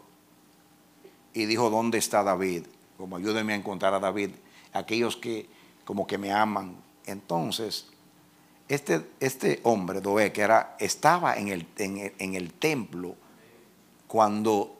y dijo, ¿dónde está David? Como ayúdenme a encontrar a David, aquellos que como que me aman. Entonces, este, este hombre, Doé, que era, estaba en el, en el- en el templo cuando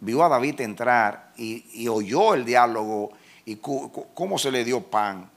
vio a David entrar y, oyó el diálogo y cómo se le dio pan.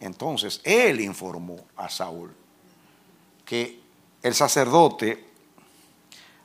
Entonces, él informó a Saúl que el sacerdote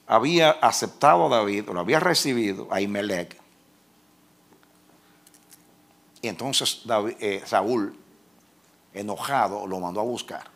había aceptado a David, lo había recibido a Imelec. Y entonces eh, Saúl, enojado, lo mandó a buscar.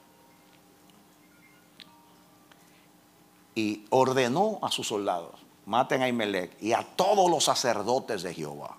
Y ordenó a sus soldados, maten a Imelec y a todos los sacerdotes de Jehová.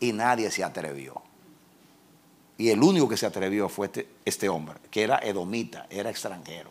Y nadie se atrevió. Y el único que se atrevió fue este, este hombre, que era edomita, era extranjero.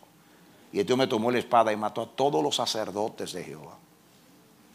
Y este hombre tomó la espada y mató a todos los sacerdotes de Jehová.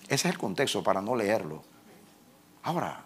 Ese es el contexto para no leerlo. Ahora,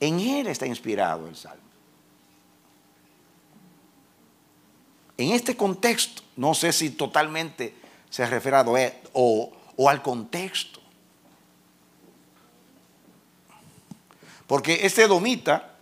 en él está inspirado el salmo. En este contexto, no sé si totalmente se refiere a Doé o, o al contexto. Porque este domita,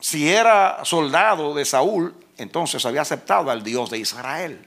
si era soldado de Saúl, entonces había aceptado al Dios de Israel.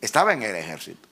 Estaba en el ejército.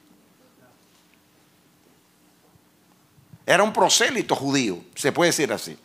Era un prosélito judío, se puede decir así.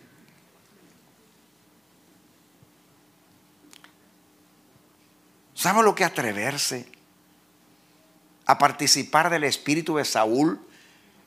¿Sabe lo que atreverse a participar del espíritu de Saúl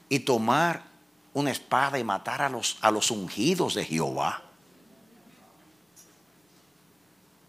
y tomar una espada y matar a los, a los ungidos de Jehová?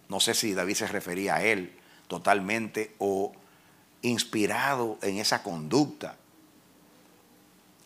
No sé si David se refería a él totalmente o inspirado en esa conducta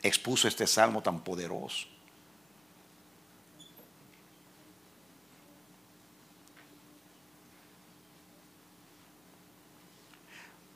expuso este salmo tan poderoso.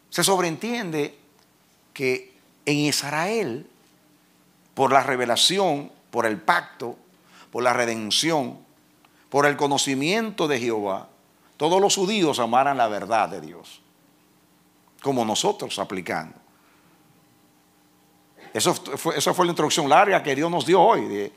Se sobreentiende que en Israel, por la revelación, por el pacto, por la redención, por el conocimiento de Jehová, todos los judíos amaran la verdad de Dios, como nosotros aplicando. Eso fue, esa fue la introducción larga que Dios nos dio hoy.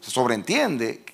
se sobreentiende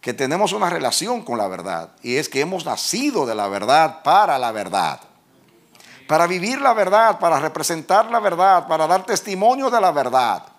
que tenemos una relación con la verdad y es que hemos nacido de la verdad para la verdad. Para vivir la verdad, para representar la verdad, para dar testimonio de la verdad.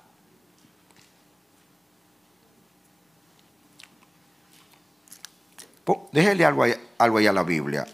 Déjele algo algo ahí a la Biblia.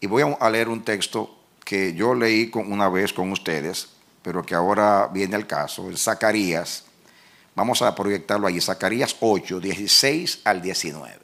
Y voy a, leer un texto que yo leí una vez con ustedes, pero que ahora viene al caso, en Zacarías. Vamos a proyectarlo allí, Zacarías 8, 16 al 19.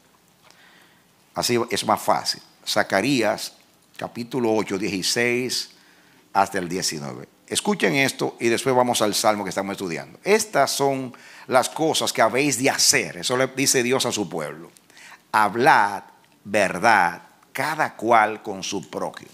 Así es más fácil. Zacarías capítulo 8, 16 hasta el 19. Escuchen esto y después vamos al salmo que estamos estudiando. Estas son las cosas que habéis de hacer. Eso le dice Dios a su pueblo. Hablad verdad, cada cual con su prójimo.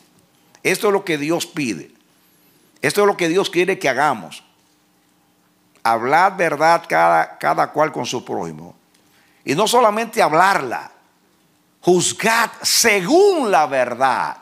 Esto es lo que Dios pide. Esto es lo que Dios quiere que hagamos. Hablad verdad cada, cada cual con su prójimo. Y no solamente hablarla, juzgad según la verdad.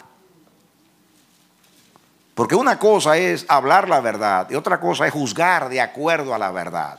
Porque una cosa es hablar la verdad y otra cosa es juzgar de acuerdo a la verdad.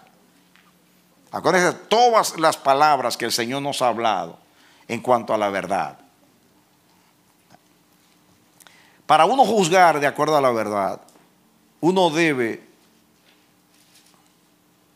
Acuérdense de todas las palabras que el Señor nos ha hablado en cuanto a la verdad. Para uno juzgar de acuerdo a la verdad, uno debe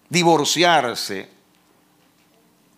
divorciarse,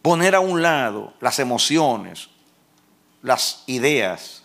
poner a un lado las emociones, las ideas,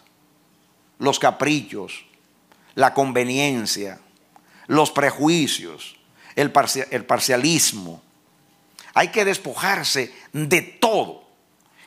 los caprichos, la conveniencia, los prejuicios, el, parcia- el parcialismo. Hay que despojarse de todo.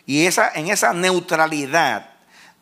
Y esa, en esa neutralidad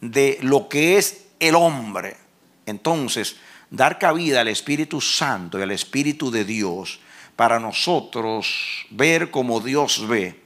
de lo que es el hombre, entonces dar cabida al Espíritu Santo y al Espíritu de Dios para nosotros ver como Dios ve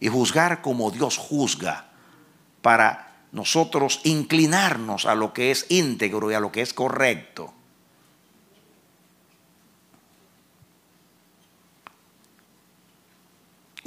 y juzgar como Dios juzga, para nosotros inclinarnos a lo que es íntegro y a lo que es correcto.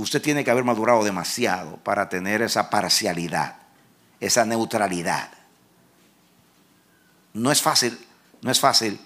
Usted tiene que haber madurado demasiado para tener esa parcialidad, esa neutralidad. No es fácil, no es fácil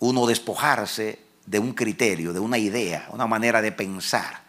uno despojarse de un criterio, de una idea, una manera de pensar.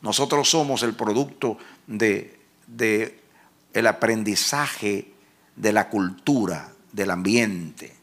Nosotros somos el producto de, el aprendizaje de la cultura, del ambiente,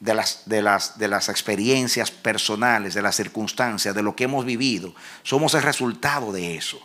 de las, de, las, de las experiencias personales, de las circunstancias, de lo que hemos vivido. Somos el resultado de eso.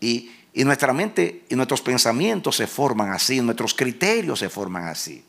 Y, y nuestra mente y nuestros pensamientos se forman así, nuestros criterios se forman así.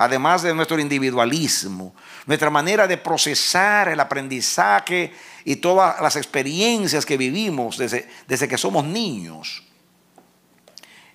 Además de nuestro individualismo, nuestra manera de procesar el aprendizaje y todas las experiencias que vivimos desde, desde que somos niños.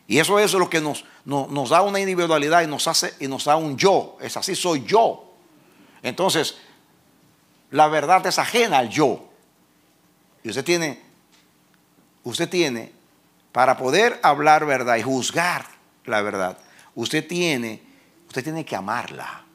Y eso es lo que nos, nos, nos da una individualidad y nos hace y nos da un yo. Es así soy yo. Entonces, la verdad es ajena al yo. Y usted tiene, usted tiene, para poder hablar verdad y juzgar la verdad, usted tiene, usted tiene que amarla.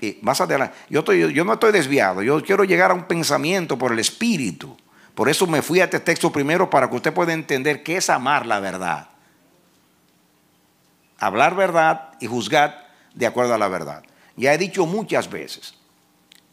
Y más adelante, yo, yo no estoy desviado, yo quiero llegar a un pensamiento por el espíritu. Por eso me fui a este texto primero para que usted pueda entender qué es amar la verdad. Hablar verdad y juzgar de acuerdo a la verdad. Ya he dicho muchas veces,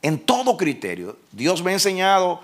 en todo criterio, Dios me ha enseñado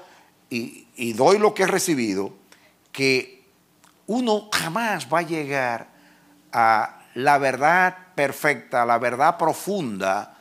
y, y doy lo que he recibido, que uno jamás va a llegar a la verdad perfecta, a la verdad profunda,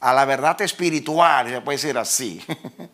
a la verdad espiritual, se puede decir así.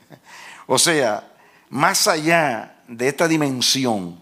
o sea, más allá de esta dimensión,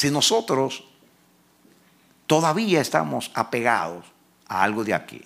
si nosotros todavía estamos apegados a algo de aquí,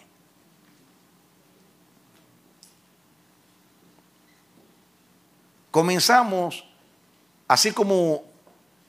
comenzamos, así como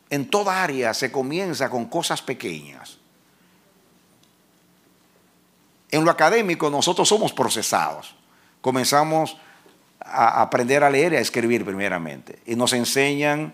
en toda área se comienza con cosas pequeñas. En lo académico nosotros somos procesados. Comenzamos a aprender a leer y a escribir primeramente. Y nos enseñan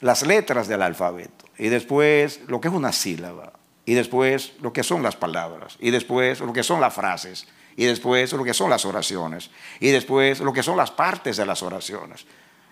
las letras del alfabeto. Y después lo que es una sílaba. Y después lo que son las palabras. Y después lo que son las frases. Y después lo que son las oraciones. Y después lo que son las partes de las oraciones.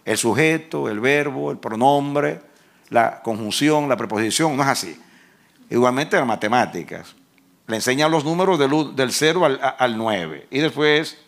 El sujeto, el verbo, el pronombre, la conjunción, la preposición. No es así. Igualmente en matemáticas. Le enseñan los números del, del 0 al, al 9. Y después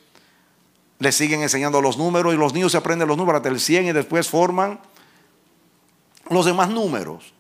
le siguen enseñando los números y los niños se aprenden los números hasta el 100 y después forman los demás números.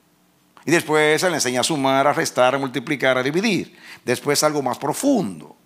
Y después se le enseña a sumar, a restar, a multiplicar, a dividir. Después algo más profundo.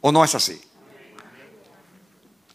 ¿O no es así?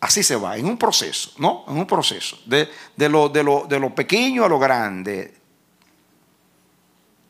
Así se va, en un proceso, ¿no? En un proceso. De, de, lo, de, lo, de lo pequeño a lo grande.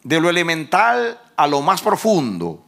De lo elemental a lo más profundo.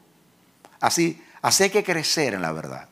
Así, así hay que crecer en la verdad.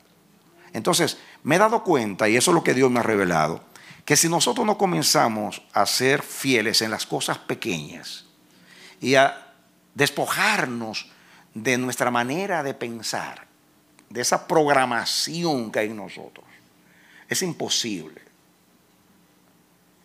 Entonces, me he dado cuenta, y eso es lo que Dios me ha revelado, que si nosotros no comenzamos a ser fieles en las cosas pequeñas y a despojarnos de nuestra manera de pensar, de esa programación que hay en nosotros, es imposible.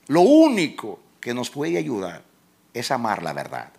Lo único que nos puede ayudar es amar la verdad.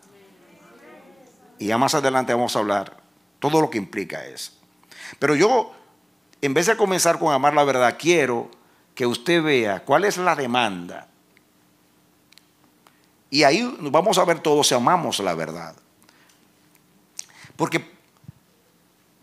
Y ya más adelante vamos a hablar todo lo que implica eso. Pero yo, en vez de comenzar con amar la verdad, quiero que usted vea cuál es la demanda. Y ahí vamos a ver todos si amamos la verdad. Porque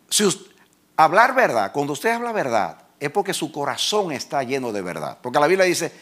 si usted, hablar verdad, cuando usted habla verdad, es porque su corazón está lleno de verdad. Porque la Biblia dice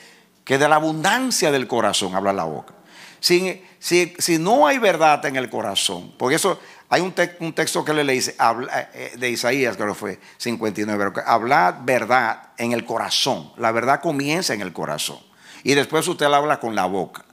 que de la abundancia del corazón habla la boca. Si, si, no hay verdad en el corazón, porque eso hay un, te- un texto que le dice habla- eh, de Isaías, creo que fue 59, que hablar verdad en el corazón. La verdad comienza en el corazón. Y después usted la habla con la boca.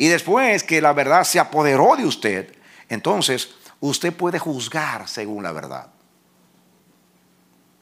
Y después que la verdad se apoderó de usted, entonces usted puede juzgar según la verdad.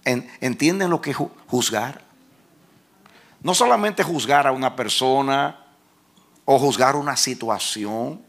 En- ¿Entienden lo que es ju- juzgar? No solamente juzgar a una persona o juzgar una situación.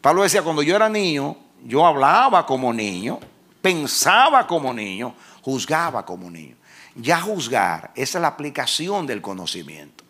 Pablo decía, cuando yo era niño, yo hablaba como niño, pensaba como niño, juzgaba como niño. Ya juzgar, es la aplicación del conocimiento.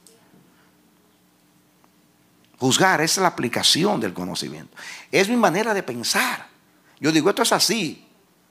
Juzgar, es la aplicación del conocimiento. Es mi manera de pensar. Yo digo, esto es así,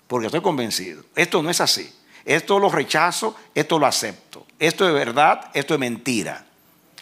porque estoy convencido. Esto no es así. Esto lo rechazo, esto lo acepto. Esto es verdad, esto es mentira.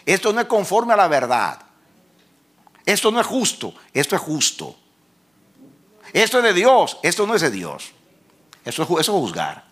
Esto no es conforme a la verdad. Esto no es justo, esto es justo. Esto es de Dios, esto no es de Dios. Eso es juzgar.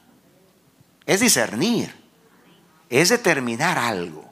Es discernir. Es determinar algo.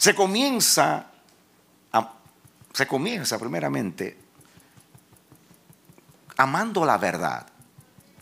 Se comienza, se comienza primeramente amando la verdad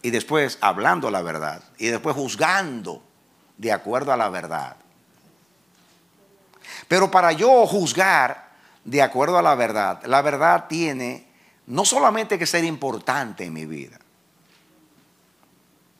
y después hablando la verdad y después juzgando de acuerdo a la verdad. Pero para yo juzgar de acuerdo a la verdad, la verdad tiene no solamente que ser importante en mi vida,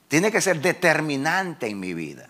tiene que ser determinante en mi vida.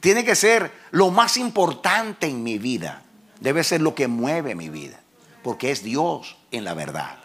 Tiene que ser lo más importante en mi vida. Debe ser lo que mueve mi vida. Porque es Dios en la verdad.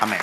Amén.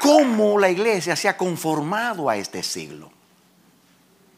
¿Cómo la iglesia se ha conformado a este siglo?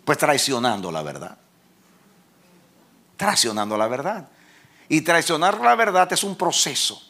Pues traicionando la verdad. Traicionando la verdad. Y traicionar la verdad es un proceso.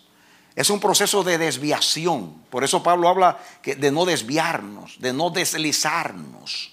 Es un proceso de desviación. Por eso Pablo habla de no desviarnos, de no deslizarnos.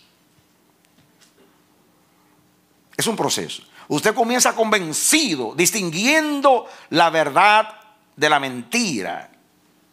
Es un proceso. Usted comienza convencido, distinguiendo la verdad de la mentira,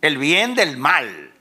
el bien del mal,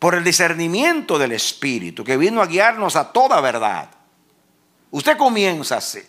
por el discernimiento del Espíritu que vino a guiarnos a toda verdad. Usted comienza así.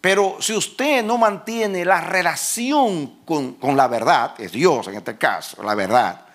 Pero si usted no mantiene la relación con, con la verdad, es Dios en este caso, la verdad,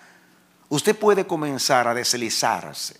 usted puede comenzar a deslizarse,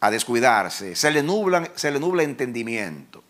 a descuidarse, se le nubla, se le nubla entendimiento.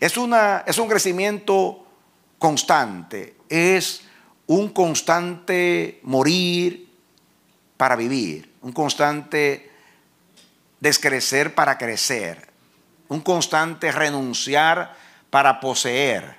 Es, una, es un crecimiento constante, es un constante morir para vivir, un constante descrecer para crecer, un constante renunciar para poseer.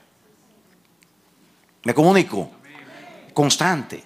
¿Me comunico? Constante.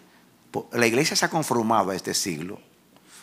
La iglesia se ha conformado a este siglo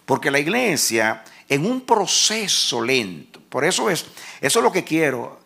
porque la iglesia en un proceso lento, por eso es, eso es lo que quiero.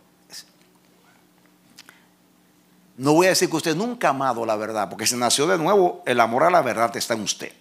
No voy a decir que usted nunca ha amado la verdad, porque si nació de nuevo, el amor a la verdad está en usted.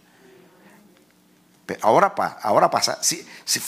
Pero ahora, ahora pasa, si, si-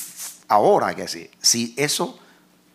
ahora que sí, si eso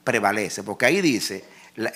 prevalece, porque ahí dice, el,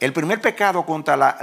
el- primer pecado contra la-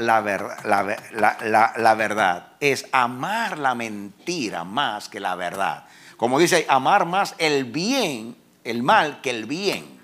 la verdad es amar la mentira más que la verdad. Como dice, amar más el bien, el mal que el bien.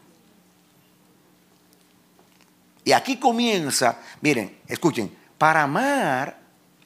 Y aquí comienza, miren, escuchen, para amar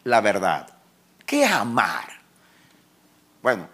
la verdad. ¿Qué es amar? Bueno,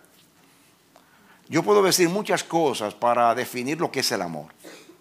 yo puedo decir muchas cosas para definir lo que es el amor.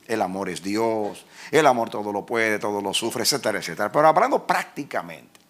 El amor es Dios, el amor todo lo puede, todo lo sufre, etcétera, etcétera. Pero hablando prácticamente,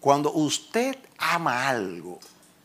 cuando usted ama algo,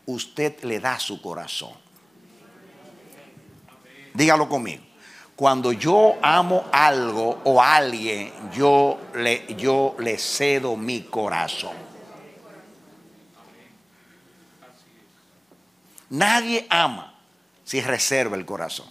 usted le da su corazón. Dígalo conmigo. Cuando yo amo algo o alguien, yo le, yo le cedo mi corazón. Nadie ama si reserva el corazón.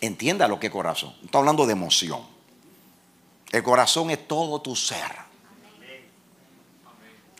Entienda lo que es corazón. Estoy hablando de emoción. El corazón es todo tu ser.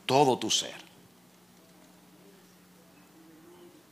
Todo tu ser.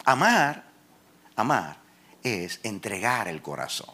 Amar, amar es entregar el corazón.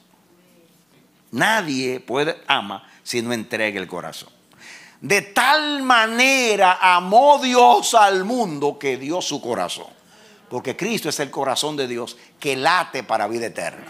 Nadie puede ama si no entrega el corazón. De tal manera amó Dios al mundo que dio su corazón. Porque Cristo es el corazón de Dios que late para vida eterna.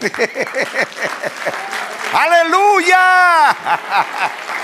Aleluya.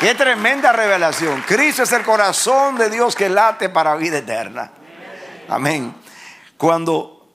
Qué tremenda revelación. Cristo es el corazón de Dios que late para vida eterna. Amén. Cuando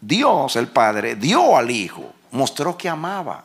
Dios, el Padre, dio al Hijo, mostró que amaba.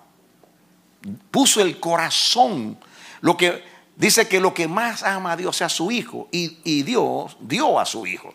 Puso el corazón. Lo que dice que lo que más ama a Dios es a su Hijo. Y, y Dios dio a su Hijo.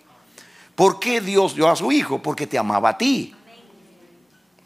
¿Por qué Dios dio a su Hijo? Porque te amaba a ti.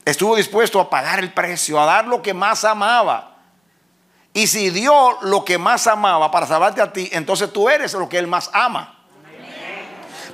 Estuvo dispuesto a pagar el precio, a dar lo que más amaba. Y si dio lo que más amaba para salvarte a ti, entonces tú eres lo que Él más ama.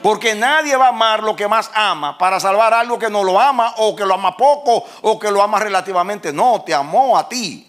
Porque nadie va a amar lo que más ama para salvar algo que no lo ama o que lo ama poco o que lo ama relativamente. No, te amó a ti.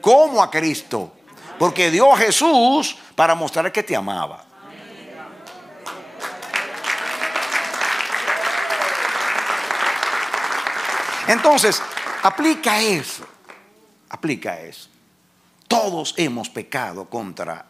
Como a Cristo. Porque dio a Jesús para mostrar que te amaba. Entonces, aplica eso. Aplica eso. Todos hemos pecado contra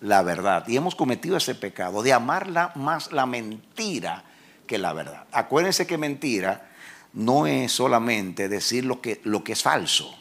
la verdad y hemos cometido ese pecado de amar más la mentira que la verdad. Acuérdense que mentira no es solamente decir lo que, lo que es falso.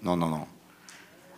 No, no, no.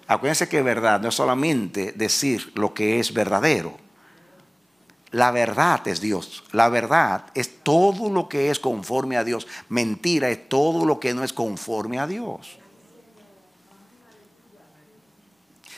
Acuérdense que verdad no es solamente decir lo que es verdadero. La verdad es Dios. La verdad es todo lo que es conforme a Dios. Mentira es todo lo que no es conforme a Dios.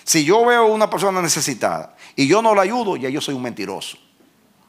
Si yo veo a una persona necesitada y yo no la ayudo, ya yo soy un mentiroso.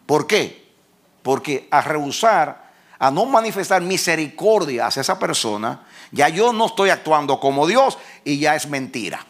¿Por qué? Porque a rehusar, a no manifestar misericordia hacia esa persona, ya yo no estoy actuando como Dios y ya es mentira.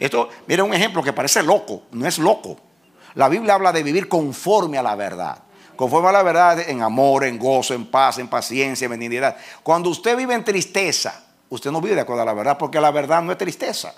Esto, mira un ejemplo que parece loco, no es loco. La Biblia habla de vivir conforme a la verdad. Conforme a la verdad en amor, en gozo, en paz, en paciencia, en benignidad. Cuando usted vive en tristeza, usted no vive de acuerdo a la verdad, porque la verdad no es tristeza.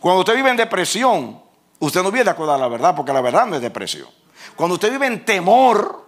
Cuando usted vive en depresión, usted no vive de acuerdo a la verdad, porque la verdad no es depresión. Cuando usted vive en temor,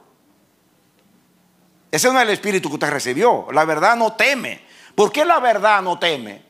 ese no es el espíritu que usted recibió. La verdad no teme. ¿Por qué la verdad no teme?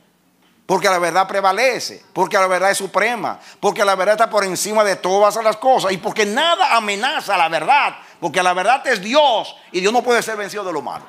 Porque la verdad prevalece, porque la verdad es suprema, porque la verdad está por encima de todas las cosas y porque nada amenaza la verdad, porque la verdad es Dios y Dios no puede ser vencido de lo malo.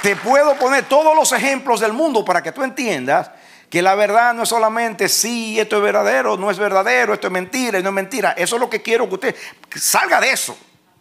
Te puedo poner todos los ejemplos del mundo para que tú entiendas que la verdad no es solamente sí, esto es verdadero, no es verdadero, esto es mentira no es mentira. Eso es lo que quiero que usted salga de eso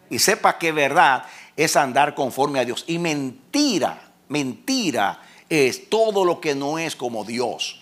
y sepa que verdad es andar conforme a Dios. Y mentira, mentira es todo lo que no es como Dios.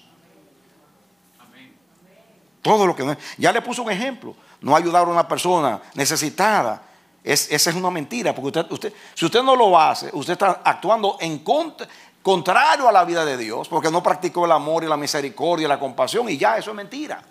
Todo lo que no es. Ya le puse un ejemplo. No ayudar a una persona necesitada esa es una mentira, porque usted, usted, si usted no lo hace, usted está actuando en contra, contrario a la vida de Dios, porque no practicó el amor y la misericordia y la compasión, y ya eso es mentira.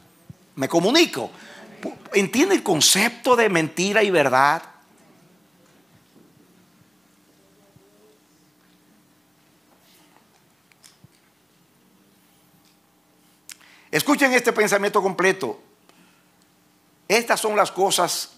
Me comunico. ¿Entiende el concepto de mentira y verdad? Escuchen este pensamiento completo. Estas son las cosas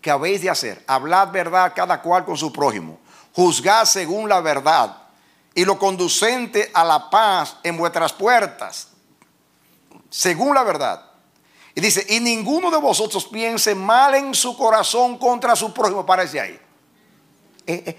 que habéis de hacer. Hablad verdad cada cual con su prójimo. Juzgad según la verdad y lo conducente a la paz en vuestras puertas. Según la verdad. Y dice, y ninguno de vosotros piense mal en su corazón contra su prójimo. Parece ahí. Eh, eh.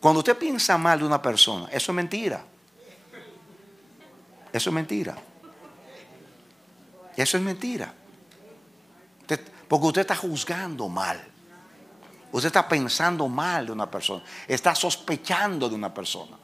Cuando usted piensa mal de una persona, eso es mentira. Eso es mentira. Eso es mentira. Porque usted está juzgando mal. Usted está pensando mal de una persona. Está sospechando de una persona.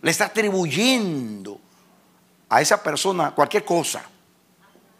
Le está atribuyendo a esa persona cualquier cosa.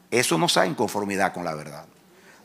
Eso no está en conformidad con la verdad.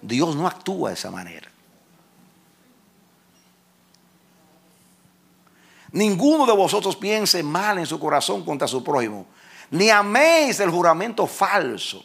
Dios no actúa de esa manera. Ninguno de vosotros piense mal en su corazón contra su prójimo. Ni améis el juramento falso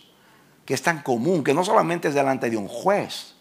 que es tan común, que no solamente es delante de un juez.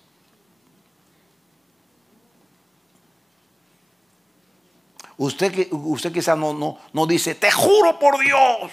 Usted, usted quizás no, no, no dice, te juro por Dios.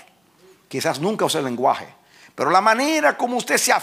Quizás nunca use el lenguaje. Pero la manera como usted se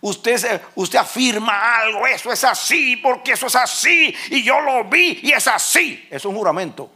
Usted, usted afirma algo, eso es así, porque eso es así, y yo lo vi y es así. Es un juramento.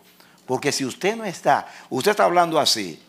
Porque si usted no está, usted está hablando así,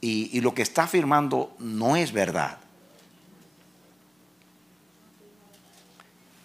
y, y lo que está afirmando no es verdad.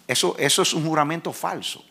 Eso, eso es un juramento falso.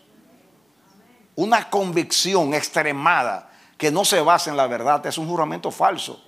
Una convicción extremada que no se basa en la verdad es un juramento falso,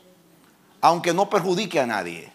aunque no perjudique a nadie.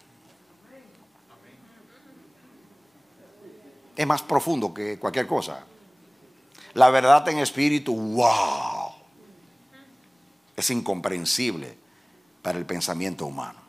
Es más profundo que cualquier cosa. La verdad en espíritu, wow, es incomprensible para el pensamiento humano.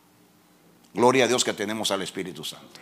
Gloria a Dios que tenemos al Espíritu Santo.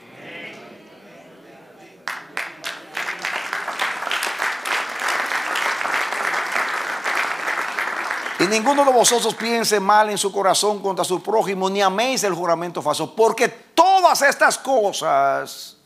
Y ninguno de vosotros piense mal en su corazón contra su prójimo, ni améis el juramento falso, porque todas estas cosas,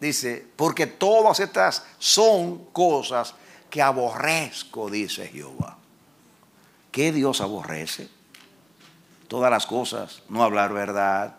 dice, porque todas estas son cosas que aborrezco, dice Jehová. ¿Qué Dios aborrece? Todas las cosas, no hablar verdad,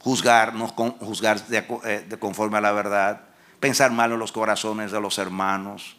juzgar, no juzgar eh, de conforme a la verdad, pensar mal en los corazones de los hermanos.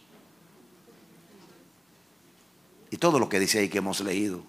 Y todo lo que dice ahí que hemos leído.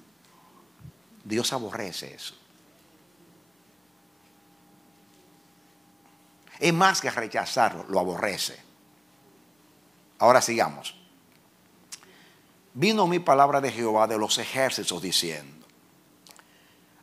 Dios aborrece eso. Es más que rechazarlo, lo aborrece. Ahora sigamos. Vino mi palabra de Jehová de los ejércitos diciendo.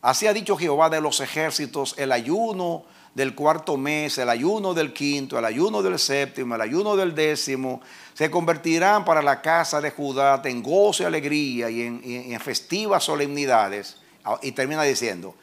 Así ha dicho Jehová de los ejércitos, el ayuno del cuarto mes, el ayuno del quinto, el ayuno del séptimo, el ayuno del décimo, se convertirán para la casa de Judá en gozo y alegría y en, festivas solemnidades. Y termina diciendo,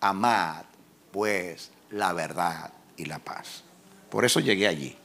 amad pues la verdad y la paz. Por eso llegué allí.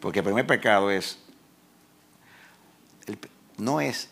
Porque el primer pecado es, no es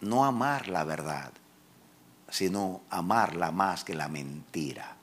no amar la verdad, sino amarla más que la mentira.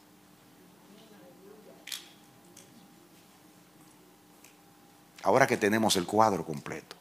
Ahora que tenemos el cuadro completo.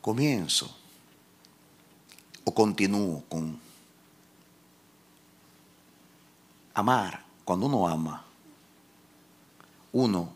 Comienzo o continúo con amar. Cuando uno ama, uno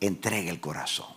entrega el corazón.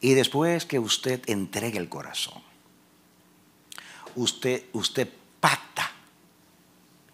Y después que usted entregue el corazón, usted, usted pacta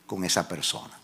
con esa persona.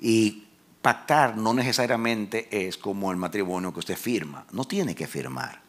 Y pactar no necesariamente es como el matrimonio que usted firma. No tiene que firmar.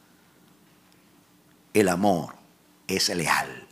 El amor es leal.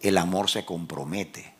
El amor se compromete.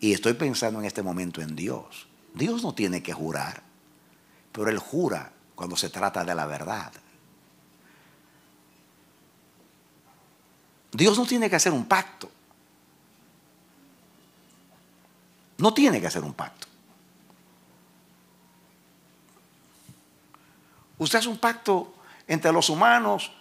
Y estoy pensando en este momento en Dios. Dios no tiene que jurar, pero Él jura cuando se trata de la verdad. Dios no tiene que hacer un pacto. No tiene que hacer un pacto. Usted hace un pacto entre los humanos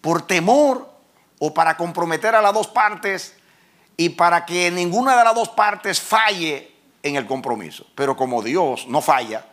por temor o para comprometer a las dos partes y para que ninguna de las dos partes falle en el compromiso. Pero como Dios no falla,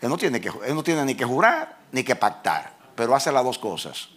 él no tiene, que, él no tiene ni que jurar ni que pactar, pero hace las dos cosas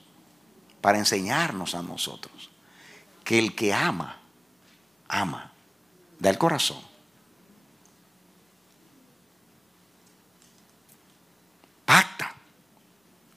para enseñarnos a nosotros que el que ama, ama del corazón. Pacta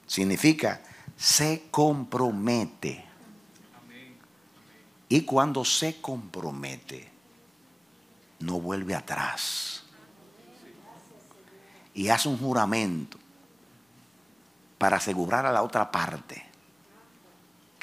significa se compromete. Y cuando se compromete, no vuelve atrás. Y hace un juramento para asegurar a la otra parte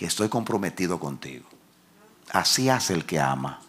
estoy comprometido contigo. Así hace el que ama.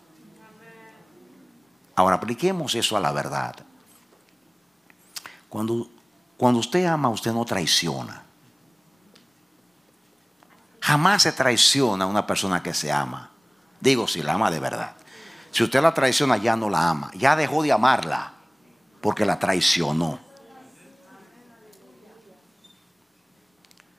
Ahora apliquemos eso a la verdad. Cuando, cuando usted ama, usted no traiciona. Jamás se traiciona a una persona que se ama. Digo, si la ama de verdad. Si usted la traiciona, ya no la ama. Ya dejó de amarla porque la traicionó.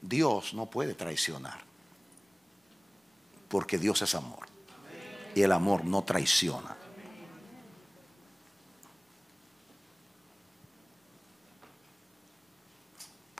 Dios no puede traicionar porque Dios es amor. Y el amor no traiciona.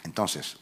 Entonces,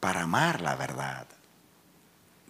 para amar la verdad,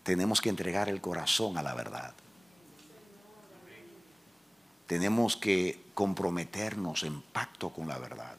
tenemos que entregar el corazón a la verdad. Tenemos que comprometernos en pacto con la verdad.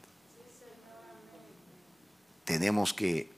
Tenemos que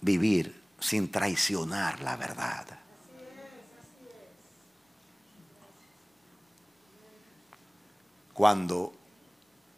vivir sin traicionar la verdad. Cuando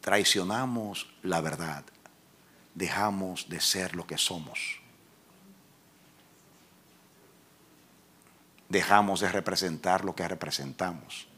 traicionamos la verdad, dejamos de ser lo que somos. Dejamos de representar lo que representamos.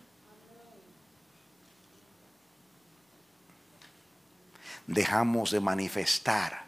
Dejamos de manifestar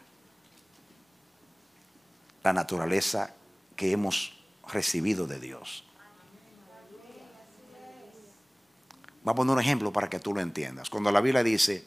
la naturaleza que hemos recibido de Dios. Vamos a poner un ejemplo para que tú lo entiendas. Cuando la Biblia dice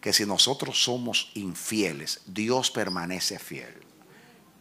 que si nosotros somos infieles, Dios permanece fiel.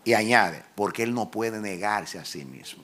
Y añade, porque Él no puede negarse a sí mismo.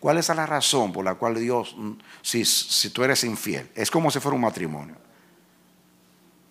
¿Cuál es la razón por la cual Dios, mm, si, si tú eres infiel, es como si fuera un matrimonio?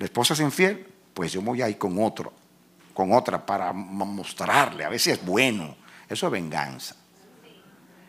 La esposa es infiel, pues yo voy a ir con otro, con otra para mostrarle, a ver si es bueno. Eso es venganza.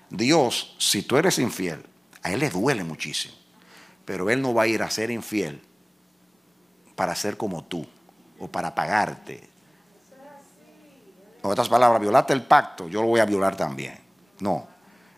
Dios, si tú eres infiel, a Él le duele muchísimo, pero Él no va a ir a ser infiel para ser como tú o para pagarte. En otras palabras, violarte el pacto, yo lo voy a violar también. No,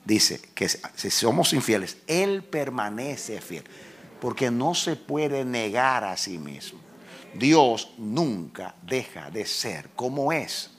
dice que si somos infieles, Él permanece fiel, porque no se puede negar a sí mismo. Dios nunca deja de ser como es.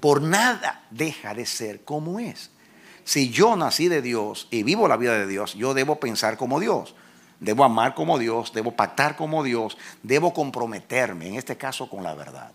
Por nada deja de ser como es. Si yo nací de Dios y vivo la vida de Dios, yo debo pensar como Dios. Debo amar como Dios, debo pactar como Dios, debo comprometerme, en este caso con la verdad.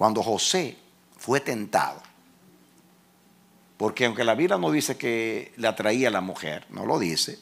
Cuando José fue tentado, porque aunque la Biblia no dice que le atraía a la mujer, no lo dice,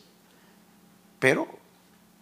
pero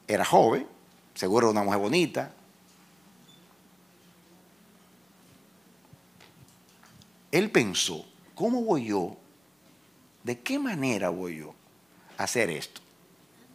era joven, seguro una mujer bonita, él pensó, ¿cómo voy yo? ¿De qué manera voy yo a hacer esto?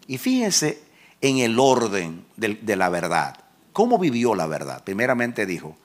Y fíjense en el orden de, de, la verdad. ¿Cómo vivió la verdad? Primeramente dijo,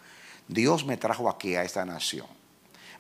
Dios me trajo aquí a esta nación.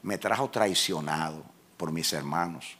Me trajo traicionado por mis hermanos.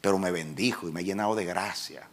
Pero me bendijo y me ha llenado de gracia.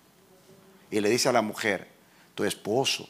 Y le dice a la mujer, tu esposo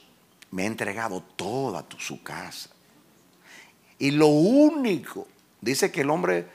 me ha entregado toda su casa. Y lo único Dice que el hombre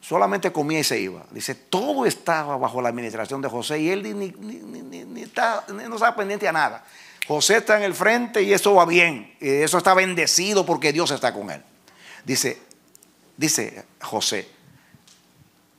solamente comía y se iba. Dice, todo estaba bajo la administración de José y él ni, ni, no estaba pendiente a nada. José está en el frente y eso va bien. Eso está bendecido porque Dios está con él. Dice, dice José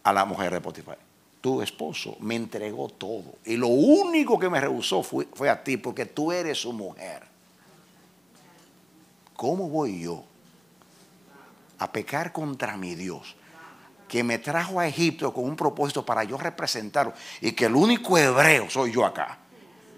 a la mujer de Potifar, tu esposo me entregó todo y lo único que me rehusó fue, fue a ti porque tú eres su mujer. ¿Cómo voy yo a pecar contra mi Dios, que me trajo a Egipto con un propósito para yo representarlo y que el único hebreo soy yo acá.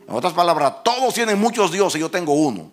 En otras palabras, todos tienen muchos dioses y yo tengo uno.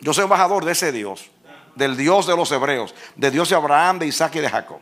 Yo soy embajador de ese Dios, del Dios de los hebreos, de Dios de Abraham, de Isaac y de Jacob.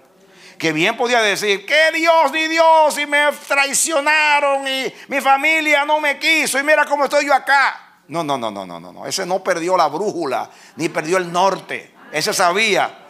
Que bien podía decir, que Dios ni Dios y me traicionaron y mi familia no me quiso y mira cómo estoy yo acá. No, no, no, no, no, no. Ese no perdió la brújula ni perdió el norte. Ese sabía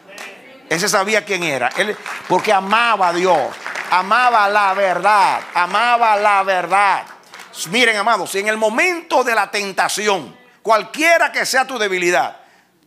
ese sabía quién era. Él, porque amaba a Dios, amaba la verdad, amaba la verdad. Miren, amados, si en el momento de la tentación, cualquiera que sea tu debilidad,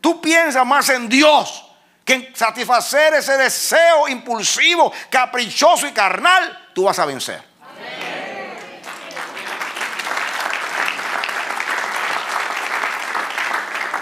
tú piensas más en Dios que en satisfacer ese deseo impulsivo, caprichoso y carnal, tú vas a vencer.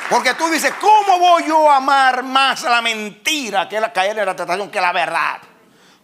Porque tú dices, ¿cómo voy yo a amar más la mentira que la caer en la tentación que la verdad?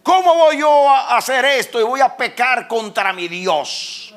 ¿Cómo voy yo a hacer esto y voy a pecar contra mi Dios?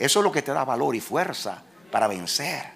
Eso es lo que te da valor y fuerza para vencer.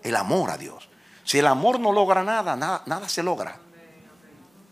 El amor a Dios. Si el amor no logra nada, nada, nada se logra.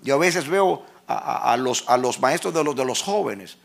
Yo a veces veo a, a, los, a los, maestros de los, de los jóvenes.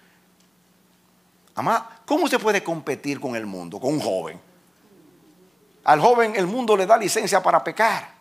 Amá, ¿cómo se puede competir con el mundo, con un joven? Al joven el mundo le da licencia para pecar.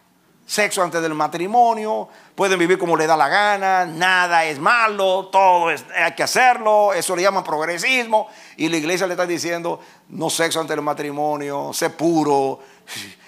Sexo antes del matrimonio, pueden vivir como le da la gana, nada es malo, todo es, hay que hacerlo, eso le llaman progresismo. Y la iglesia le está diciendo, no sexo antes del matrimonio, sé puro,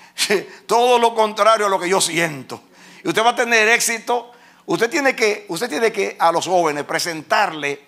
todo lo contrario a lo que yo siento. Y usted va a tener éxito. Usted tiene que, usted tiene que a los jóvenes presentarle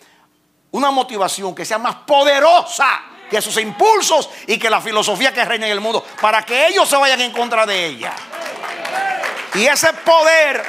una motivación que sea más poderosa que sus impulsos y que la filosofía que reina en el mundo, para que ellos se vayan en contra de ella. Y ese poder,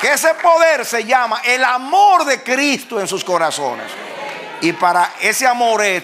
que ese poder se llama el amor de Cristo en sus corazones. Y para ese amor es,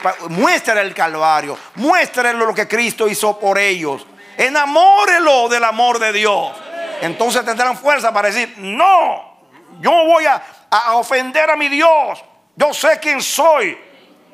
el Calvario, muéstrele lo que Cristo hizo por ellos. Enamórelo del amor de Dios. Entonces tendrán fuerza para decir, no, yo voy a, a ofender a mi Dios. Yo sé quién soy.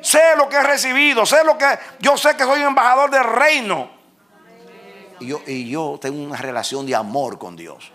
Sé lo que he recibido. Sé lo que. Yo sé que soy embajador del reino. Y yo, y yo tengo una relación de amor con Dios.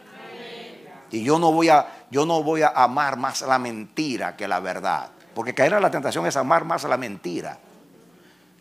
Y yo no voy a, yo no voy a amar más la mentira que la verdad. Porque caer en la tentación es amar más la mentira.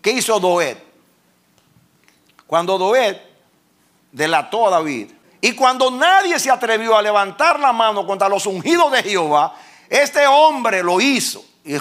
¿Qué hizo Doed? Cuando Doed delató a David. Y cuando nadie se atrevió a levantar la mano contra los ungidos de Jehová, este hombre lo hizo. Y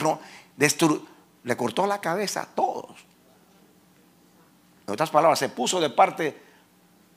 le cortó la cabeza a todos. En otras palabras, se puso de parte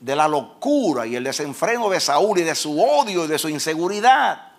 de la locura y el desenfreno de Saúl y de su odio y de su inseguridad,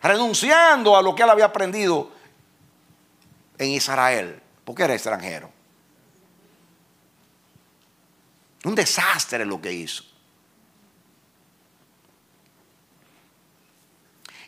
renunciando a lo que él había aprendido en Israel, porque era extranjero. Un desastre lo que hizo.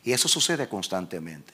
Y eso sucede constantemente.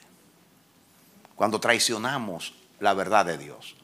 Cuando traicionamos la verdad de Dios.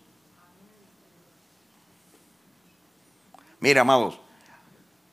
Mira, amados,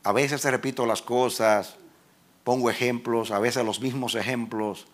a veces repito las cosas, pongo ejemplos, a veces los mismos ejemplos,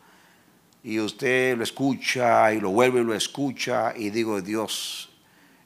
y usted lo escucha y lo vuelve y lo escucha, y digo, Dios,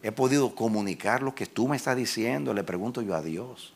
he podido comunicar lo que tú me estás diciendo, le pregunto yo a Dios.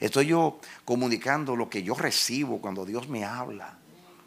estoy yo comunicando lo que yo recibo cuando Dios me habla,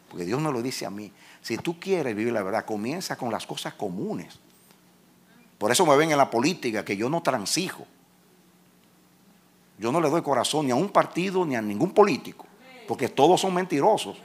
porque Dios me lo dice a mí. Si tú quieres vivir la verdad, comienza con las cosas comunes. Por eso me ven en la política que yo no transijo. Yo no le doy corazón ni a un partido ni a ningún político, porque todos son mentirosos.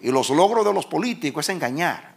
Y los logros de los políticos es engañar.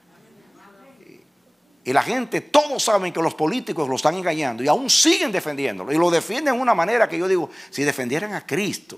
Y la gente, todos saben que los políticos lo están engañando y aún siguen defendiéndolo. Y lo defienden de una manera que yo digo, si defendieran a Cristo,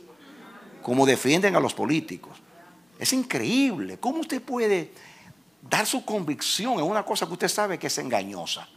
como defienden a los políticos. Es increíble. ¿Cómo usted puede dar su convicción en una cosa que usted sabe que es engañosa?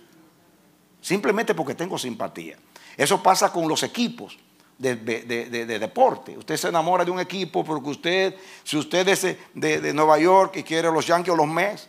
Simplemente porque tengo simpatía. Eso pasa con los equipos de, deporte. Usted se enamora de un equipo porque usted, si usted es de, Nueva York y quiere los Yankees o los Mets,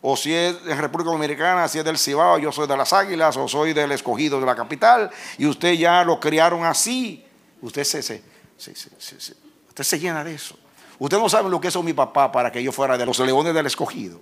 o si es en República Dominicana, si es del Cibao, yo soy de las Águilas, o soy del escogido de la capital, y usted ya lo criaron así, usted se, se, usted se llena de eso. Usted no sabe lo que hizo mi papá para que yo fuera de los leones del escogido.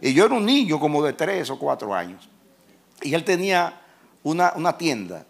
Y yo era un niño como de tres o cuatro años. Y él tenía una, una tienda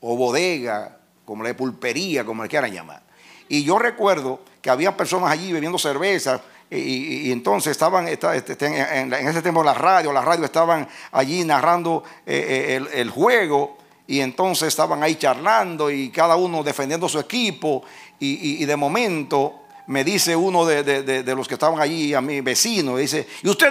o bodega como la pulpería, como le quieran llamar. Y yo recuerdo que había personas allí bebiendo cerveza y, entonces estaban, este, en, ese tiempo la radio, la radio estaban allí narrando eh, eh, el, juego y entonces estaban ahí charlando y cada uno defendiendo su equipo y, de momento me dice uno de, los que estaban allí, a mi vecino, dice, ¿y usted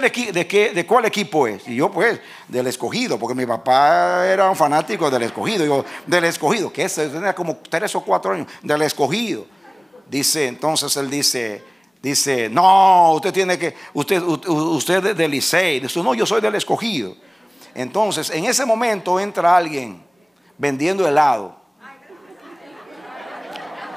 de, qué, de cuál equipo es? Y yo pues, del escogido, porque mi papá era un fanático del escogido. Digo, del escogido, que es, tenía como tres o cuatro años, del escogido. Dice, entonces él dice, dice, no, usted tiene que, usted, usted es del Licey. Dice, no, yo soy del escogido. Entonces, en ese momento entra alguien vendiendo helado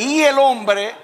Y el hombre,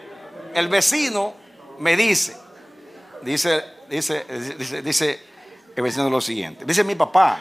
el vecino, me dice, dice, dice, dice, dice el vecino lo siguiente. Dice mi papá,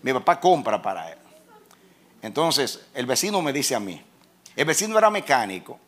mi papá compra para él. Entonces, el vecino me dice a mí, el vecino era mecánico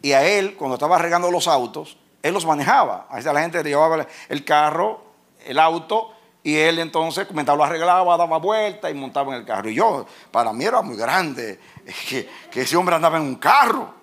y a él, cuando estaba regando los autos, él los manejaba. A la gente le llevaba el carro, el auto, y él entonces, mientras lo arreglaba, daba vuelta y montaba en el carro. Y yo, para mí era muy grande que, ese hombre andaba en un carro.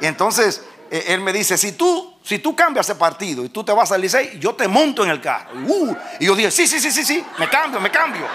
Y entonces eh, él me dice, si tú Si tú cambias ese partido y tú te vas al Licey, yo te monto en el carro. Uh, y yo dije, sí, sí, sí, sí, sí, me cambio, me cambio.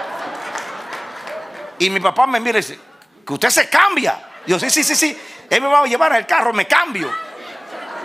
Y mi papá me mira y dice, que usted se cambia. Yo, sí, sí, sí, sí. Él me va a llevar al carro, me cambio.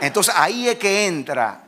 Entonces ahí es que entra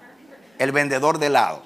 el vendedor de helado.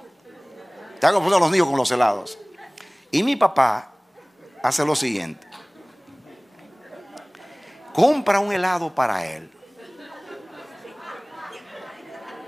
Te hago a los niños con los helados. Y mi papá hace lo siguiente. Compra un helado para él.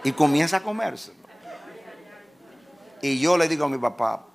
Y comienza a comerse. Y yo le digo a mi papá,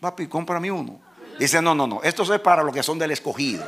papi, cómprame uno. Dice, no, no, no, esto es para los que son del escogido.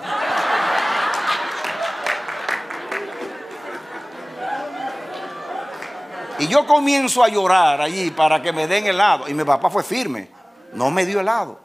Y yo comienzo a llorar allí para que me den helado. Y mi papá fue firme. No me dio helado.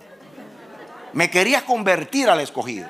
Me quería convertir al escogido.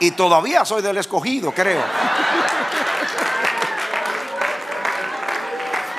Y todavía soy del escogido, creo.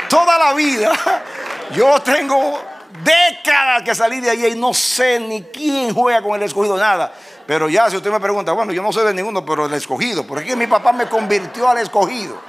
Toda la vida yo tengo décadas que salí de allí y no sé ni quién juega con el escogido, nada. Pero ya si usted me pregunta, bueno, yo no soy de ninguno, pero del escogido. Porque mi papá me convirtió al escogido.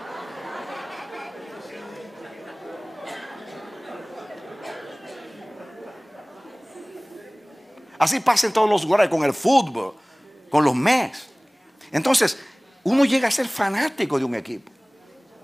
Así pasa en todos los lugares, con el fútbol, con los mes. Entonces, uno llega a ser fanático de un equipo.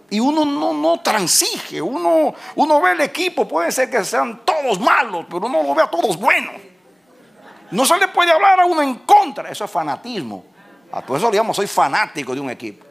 Y uno no, no transige, uno, ve el equipo, puede ser que sean todos malos, pero uno lo ve a todos buenos. No se le puede hablar a uno en contra, eso es fanatismo. A todo eso digamos, soy fanático de un equipo.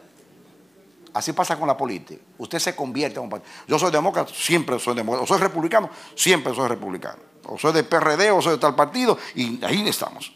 Así pasa con la política. Usted se convierte en un partido. Yo soy demócrata, siempre soy demócrata. O soy republicano, siempre soy republicano. O soy de PRD, o soy de tal partido, y ahí estamos.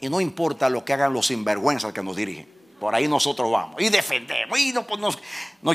Y no importa lo que hagan los sinvergüenzas que nos dirigen. Por ahí nosotros vamos. Y defendemos. Y pues, nos,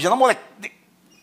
llenamos de,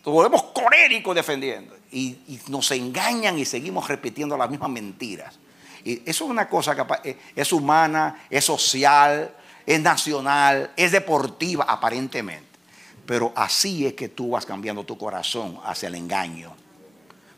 Nos volvemos coléricos defendiendo. Y, y, nos engañan y seguimos repitiendo las mismas mentiras. Y eso es una cosa que es humana, es social, es nacional, es deportiva aparentemente. Pero así es que tú vas cambiando tu corazón hacia el engaño.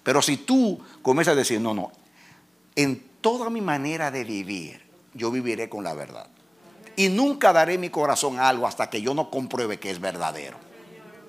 Pero si tú comienzas a decir, no, no, en toda mi manera de vivir, yo viviré con la verdad. Y nunca daré mi corazón a algo hasta que yo no compruebe que es verdadero.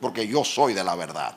Porque yo soy de la verdad.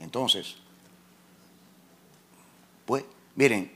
Entonces, pues, miren,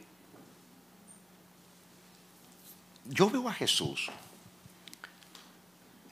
yo veo a Jesús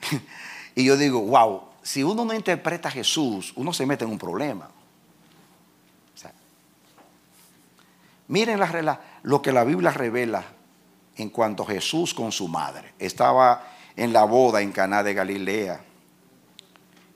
y yo digo, wow, si uno no interpreta a Jesús, uno se mete en un problema. Miren lo que la Biblia revela en cuanto Jesús con su madre. Estaba en la boda en Caná de Galilea.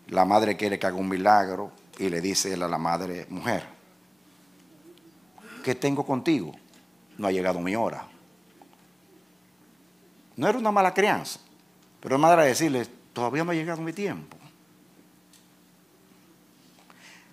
La madre quiere que haga un milagro y le dice a la madre, mujer, ¿qué tengo contigo? No ha llegado mi hora. No era una mala crianza, pero es madre a decirle, todavía no ha llegado mi tiempo.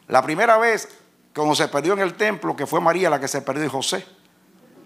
La primera vez, cuando se perdió en el templo, que fue María la que se perdió y José,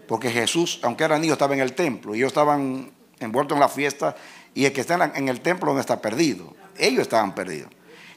porque Jesús, aunque era niño, estaba en el templo y ellos estaban envueltos en la fiesta y el que está en el templo no está perdido. Ellos estaban perdidos.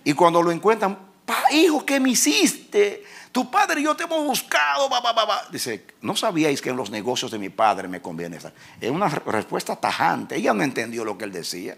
Y cuando lo encuentran, hijo, ¿qué me hiciste? Tu padre y yo te hemos buscado. Dice, ¿no sabíais que en los negocios de mi padre me conviene estar? Es una respuesta tajante. Ella no entendió lo que él decía.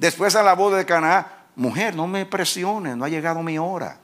Después a la boda de Cana, mujer, no me presiones, no ha llegado mi hora.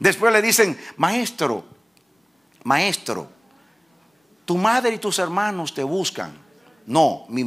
Después le dicen, maestro, maestro, tu madre y tus hermanos te buscan. No, mi,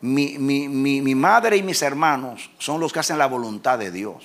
mi, madre y mis hermanos son los que hacen la voluntad de Dios.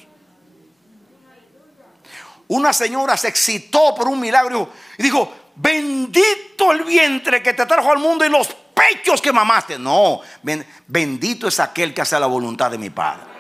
Una señora se excitó por un milagro y dijo, bendito el vientre que te trajo al mundo y los pechos que mamaste. No, bendito es aquel que hace la voluntad de mi Padre.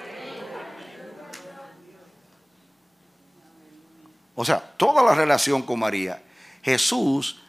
O sea, toda la relación con María, Jesús,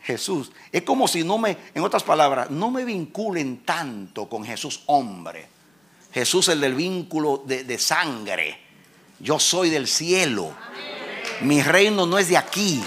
Jesús, es como si no me, en otras palabras, no me vinculen tanto con Jesús hombre. Jesús el del vínculo de, de sangre. Yo soy del cielo. Mi reino no es de aquí.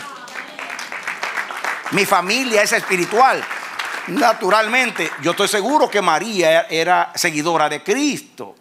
Mi familia es espiritual. Naturalmente, yo estoy seguro que María era seguidora de Cristo.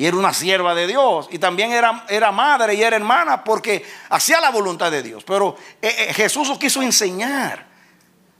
Y era una sierva de Dios. Y también era, era madre y era hermana porque hacía la voluntad de Dios. Pero eh, eh, Jesús nos quiso enseñar.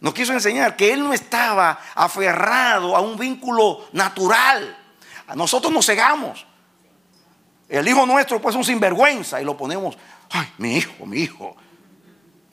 Nos quiso enseñar que Él no estaba aferrado a un vínculo natural. nosotros nos cegamos. El hijo nuestro pues es un sinvergüenza y lo ponemos, ay, mi hijo, mi hijo,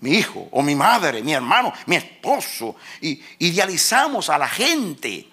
mi hijo, o mi madre, mi hermano, mi esposo. Y idealizamos a la gente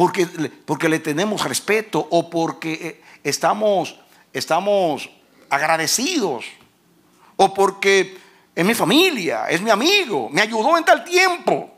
porque, porque le tenemos respeto o porque eh, estamos, estamos agradecidos o porque es mi familia, es mi amigo, me ayudó en tal tiempo.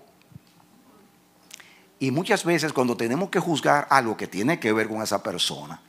Y muchas veces cuando tenemos que juzgar algo que tiene que ver con esa persona,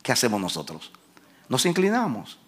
¿qué hacemos nosotros? Nos inclinamos.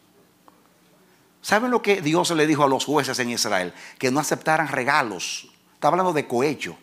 ¿Saben lo que Dios le dijo a los jueces en Israel? Que no aceptaran regalos. Está hablando de cohecho.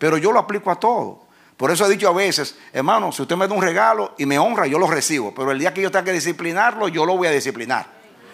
Pero yo lo aplico a todo. Por eso he dicho a veces, hermano, si usted me da un regalo y me honra, yo lo recibo. Pero el día que yo tenga que disciplinarlo, yo lo voy a disciplinar.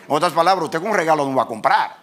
En otras palabras, usted con un regalo no va a comprar.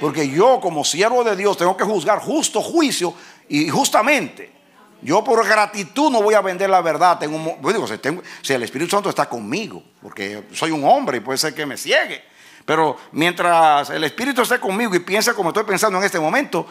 Porque yo como siervo de Dios tengo que juzgar justo juicio y justamente. Yo por gratitud no voy a vender la verdad. Tengo, digo, si, si el Espíritu Santo está conmigo, porque soy un hombre y puede ser que me ciegue. Pero mientras el Espíritu esté conmigo y piense como estoy pensando en este momento,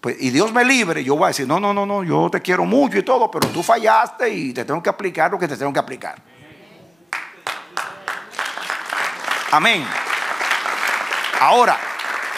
pues, y Dios me libre, yo voy a decir, no, no, no, no, yo te quiero mucho y todo, pero tú fallaste y te tengo que aplicar lo que te tengo que aplicar. Amén. Ahora,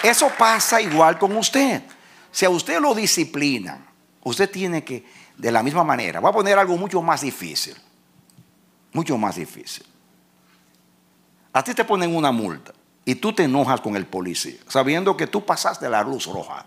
eso pasa igual con usted. Si a usted lo disciplina, usted tiene que, de la misma manera, voy a poner algo mucho más difícil. Mucho más difícil. A ti te ponen una multa y tú te enojas con el policía, sabiendo que tú pasaste la luz roja.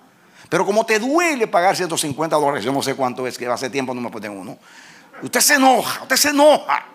Pero como te duele pagar 150 dólares, yo no sé cuánto es, que hace tiempo no me ponen uno. Usted se enoja, usted se enoja.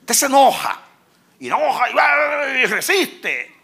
Usted se enoja. Y enoja y, resiste.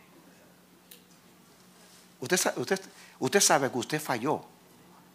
Usted, usted, usted sabe que usted falló.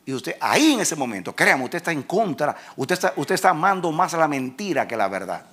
Y usted ahí en ese momento, créame, usted está en contra. Usted está, usted está amando más la mentira que la verdad.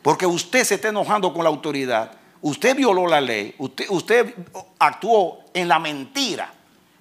Porque usted se está enojando con la autoridad. Usted violó la ley. Usted, usted actuó en la mentira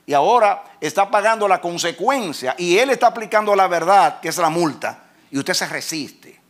y ahora está pagando la consecuencia y él está aplicando la verdad, que es la multa, y usted se resiste.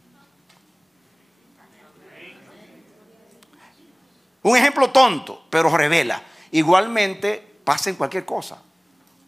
Un ejemplo tonto, pero revela. Igualmente pasa en cualquier cosa.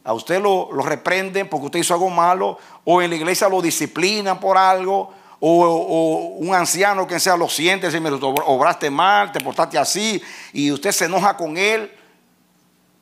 A usted lo, reprenden porque usted hizo algo malo, o en la iglesia lo disciplinan por algo, o, un anciano que sea lo siente, si me obraste mal, te portaste así, y usted se enoja con él.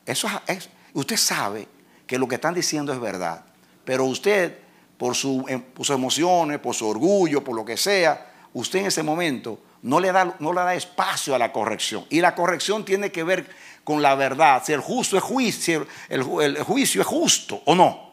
Eso es, Usted sabe que lo que están diciendo es verdad, pero usted, por, em, sus emociones, por su orgullo, por lo que sea, usted en ese momento no le, da, no le da espacio a la corrección. Y la corrección tiene que ver con la verdad, si el justo es juicio, el, juicio es justo o no.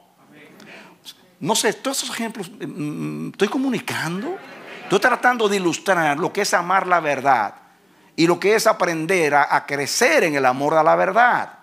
No sé, todos esos ejemplos, mm, mm, estoy comunicando, estoy tratando de ilustrar lo que es amar la verdad y lo que es aprender a crecer en el amor a la verdad.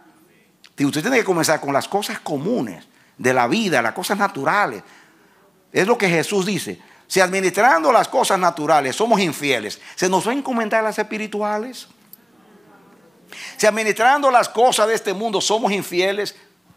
Usted tiene que comenzar con las cosas comunes de la vida, las cosas naturales. Es lo que Jesús dice. Si administrando las cosas naturales somos infieles, ¿se nos va a encomendar las espirituales? Si administrando las cosas de este mundo somos infieles,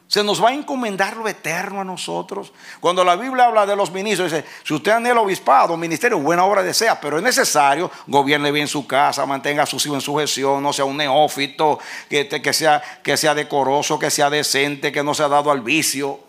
se nos va a encomendar lo eterno a nosotros. Cuando la Biblia habla de los ministros, dice, si usted anhela obispado, ministerio, buena obra desea, pero es necesario, gobierne bien su casa, mantenga a sus hijos en sujeción, no sea un neófito, que, que, sea, que sea decoroso, que sea decente, que no sea dado al vicio.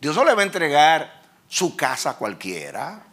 Dios no le va a entregar su casa a cualquiera.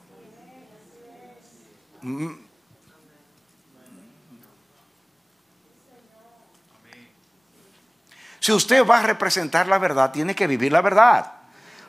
Si usted va a representar la verdad, tiene que vivir la verdad.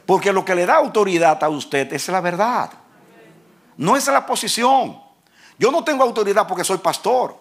Porque lo que le da autoridad a usted es la verdad. No es la posición. Yo no tengo autoridad porque soy pastor.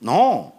No.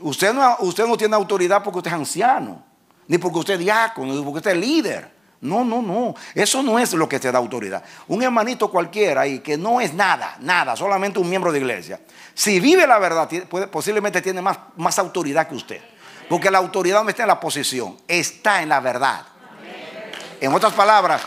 Usted no, usted no tiene autoridad porque usted es anciano. Ni porque usted es diácono, ni porque usted es líder. No, no, no. Eso no es lo que te da autoridad. Un hermanito cualquiera y que no es nada, nada, solamente un miembro de iglesia. Si vive la verdad, posiblemente tiene más, más autoridad que usted. Porque la autoridad no está en la posición, está en la verdad. En otras palabras,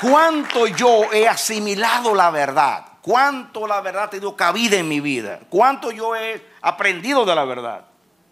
cuánto yo he asimilado la verdad, cuánto la verdad ha tenido cabida en mi vida, cuánto yo he aprendido de la verdad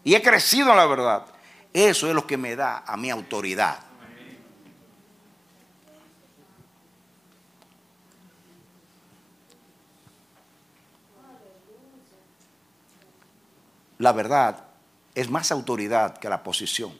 y he crecido en la verdad. Eso es lo que me da a mi autoridad. La verdad es más autoridad que la posición.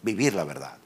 Vivir la verdad.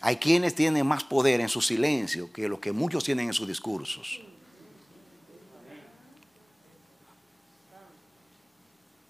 Hay quienes tienen más poder en su silencio que lo que muchos tienen en sus discursos.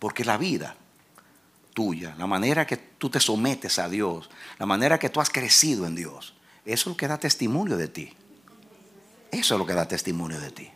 Porque la vida tuya, la manera que tú te sometes a Dios, la manera que tú has crecido en Dios, eso es lo que da testimonio de ti. Eso es lo que da testimonio de ti.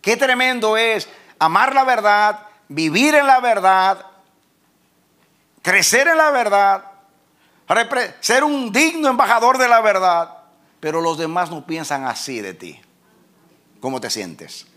Qué tremendo es amar la verdad, vivir en la verdad, crecer en la verdad, ser un digno embajador de la verdad, pero los demás no piensan así de ti. ¿Cómo te sientes?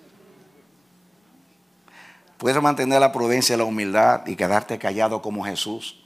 Puedes mantener la prudencia y la humildad y quedarte callado como Jesús,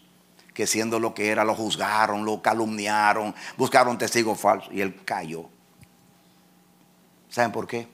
que siendo lo que era lo juzgaron, lo calumniaron, buscaron testigos falsos y él cayó. ¿Saben por qué?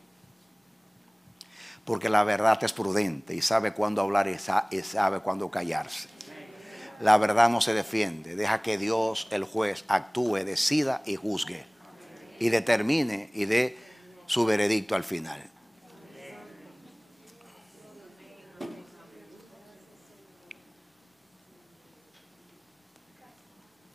Porque la verdad es prudente y sabe cuándo hablar y sa- y sabe cuándo callarse. La verdad no se defiende, deja que Dios, el juez, actúe, decida y juzgue. Y determine y dé su veredicto al final.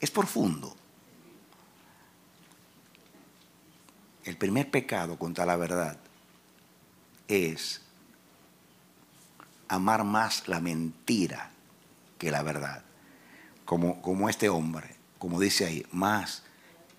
Es profundo. El primer pecado contra la verdad es amar más la mentira que la verdad. Como, como este hombre, como dice ahí, más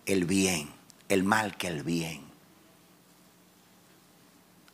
el bien, el mal que el bien.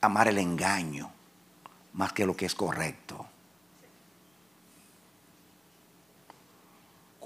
Amar el engaño más que lo que es correcto.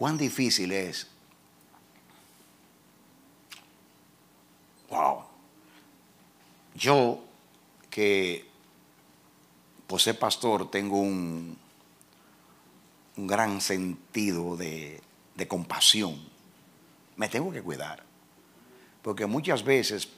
Cuán difícil es. Wow. Yo que por pastor tengo un, un gran sentido de, de compasión. Me tengo que cuidar. Porque muchas veces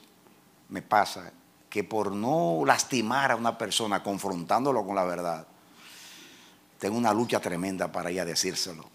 me pasa que por no lastimar a una persona confrontándolo con la verdad, tengo una lucha tremenda para ir a decírselo.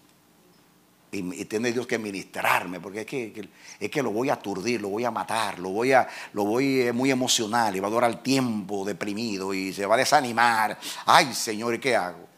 Y, y tiene Dios que ministrarme, porque es que, es que lo voy a aturdir, lo voy a matar, lo voy a, lo voy eh, muy emocional y va a durar tiempo deprimido y se va a desanimar. Ay, Señor, ¿y qué hago?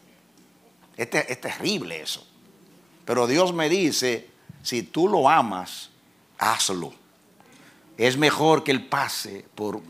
Este- es terrible eso. Pero Dios me dice, si tú lo amas, hazlo. Es mejor que él pase por,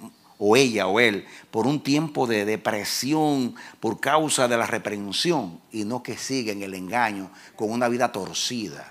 o ella o él, por un tiempo de depresión por causa de la reprensión y no que siga en el engaño con una vida torcida.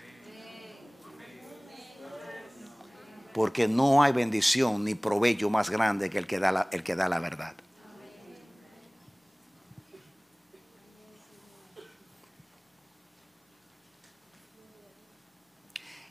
Porque no hay bendición ni provecho más grande que el que da la, el que da la verdad.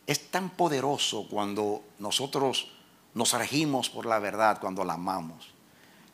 Es tan poderoso cuando nosotros nos regimos por la verdad, cuando la amamos,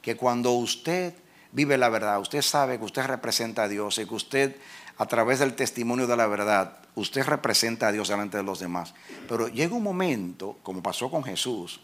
que cuando usted vive la verdad, usted sabe que usted representa a Dios y que usted, a través del testimonio de la verdad, usted representa a Dios delante de los demás. Pero llega un momento, como pasó con Jesús,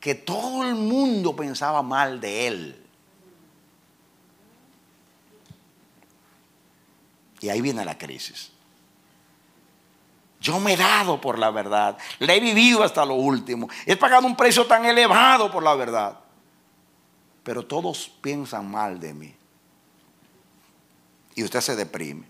que todo el mundo pensaba mal de él. Y ahí viene la crisis. Yo me he dado por la verdad. Le he vivido hasta lo último. He pagado un precio tan elevado por la verdad. Pero todos piensan mal de mí. Y usted se deprime.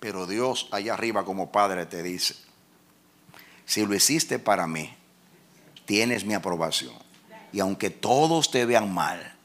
Pero Dios allá arriba como Padre te dice, si lo hiciste para mí, tienes mi aprobación. Y aunque todos te vean mal,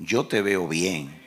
yo te veo bien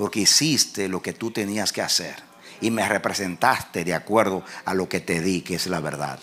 porque hiciste lo que tú tenías que hacer y me representaste de acuerdo a lo que te di, que es la verdad.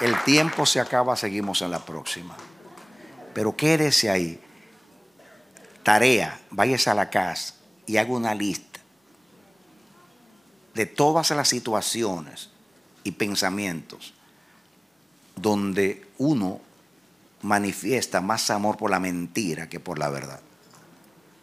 El tiempo se acaba, seguimos en la próxima. Pero quédese ahí. Tarea, váyase a la casa y haga una lista de todas las situaciones y pensamientos donde uno manifiesta más amor por la mentira que por la verdad.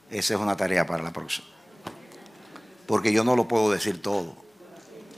Esa es una tarea para la próxima. Porque yo no lo puedo decir todo.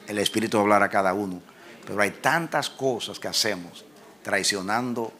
El Espíritu va a hablar a cada uno. Pero hay tantas cosas que hacemos traicionando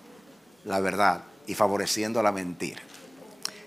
la verdad y favoreciendo la mentira.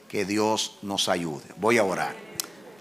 Que Dios nos ayude. Voy a orar.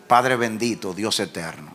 Padre bendito, Dios eterno,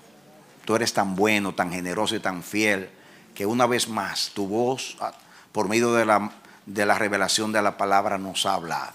tú eres tan bueno, tan generoso y tan fiel que una vez más tu voz, ah, por medio de la, de la revelación de la palabra, nos ha hablado.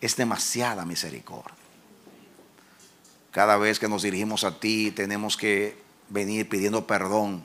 Es demasiada misericordia. Cada vez que nos dirigimos a ti tenemos que venir pidiendo perdón,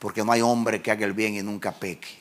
porque no hay hombre que haga el bien y nunca peque.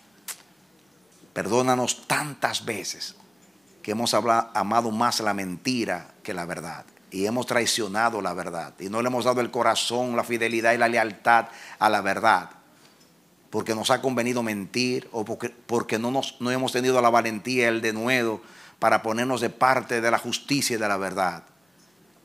Perdónanos tantas veces que hemos habla- amado más la mentira que la verdad. Y hemos traicionado la verdad. Y no le hemos dado el corazón, la fidelidad y la lealtad a la verdad. Porque nos ha convenido mentir o porque, porque no, nos, no hemos tenido la valentía, el denuedo para ponernos de parte de la justicia y de la verdad.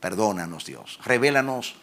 Perdónanos Dios. Revélanos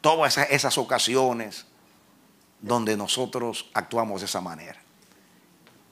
todas esas, esas ocasiones donde nosotros actuamos de esa manera.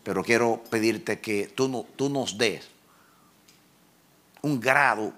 Pero quiero pedirte que tú, tú nos des un grado,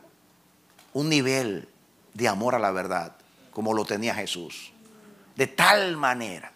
un nivel de amor a la verdad, como lo tenía Jesús. De tal manera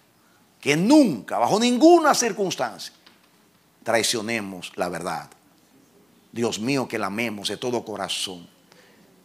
que nunca, bajo ninguna circunstancia, traicionemos la verdad. Dios mío, que la amemos de todo corazón.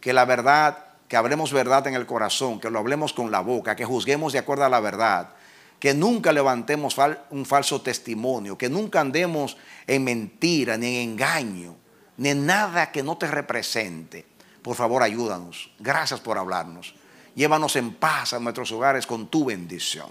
Que la verdad, que hablemos verdad en el corazón, que lo hablemos con la boca, que juzguemos de acuerdo a la verdad. Que nunca levantemos un falso testimonio, que nunca andemos en mentira, ni en engaño, ni en nada que no te represente. Por favor, ayúdanos. Gracias por hablarnos. Llévanos en paz a nuestros hogares con tu bendición.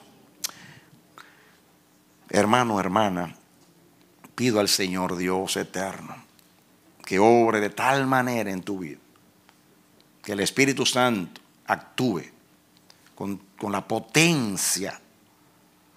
Hermano, hermana, pido al Señor Dios eterno que obre de tal manera en tu vida, que el Espíritu Santo actúe con, con la potencia,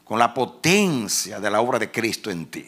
con la potencia de la obra de Cristo en ti,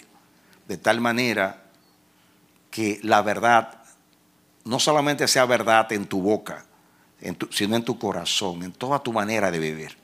de tal manera que la verdad no solamente sea verdad en tu boca, sino en tu corazón, en toda tu manera de vivir.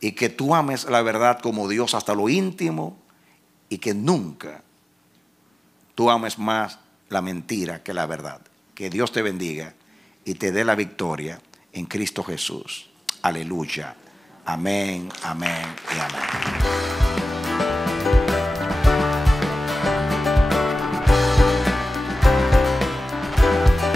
Y que tú ames la verdad como Dios hasta lo íntimo y que nunca tú ames más la mentira que la verdad. Que Dios te bendiga y te dé la victoria en Cristo Jesús. Aleluya. Amén, amén y amén.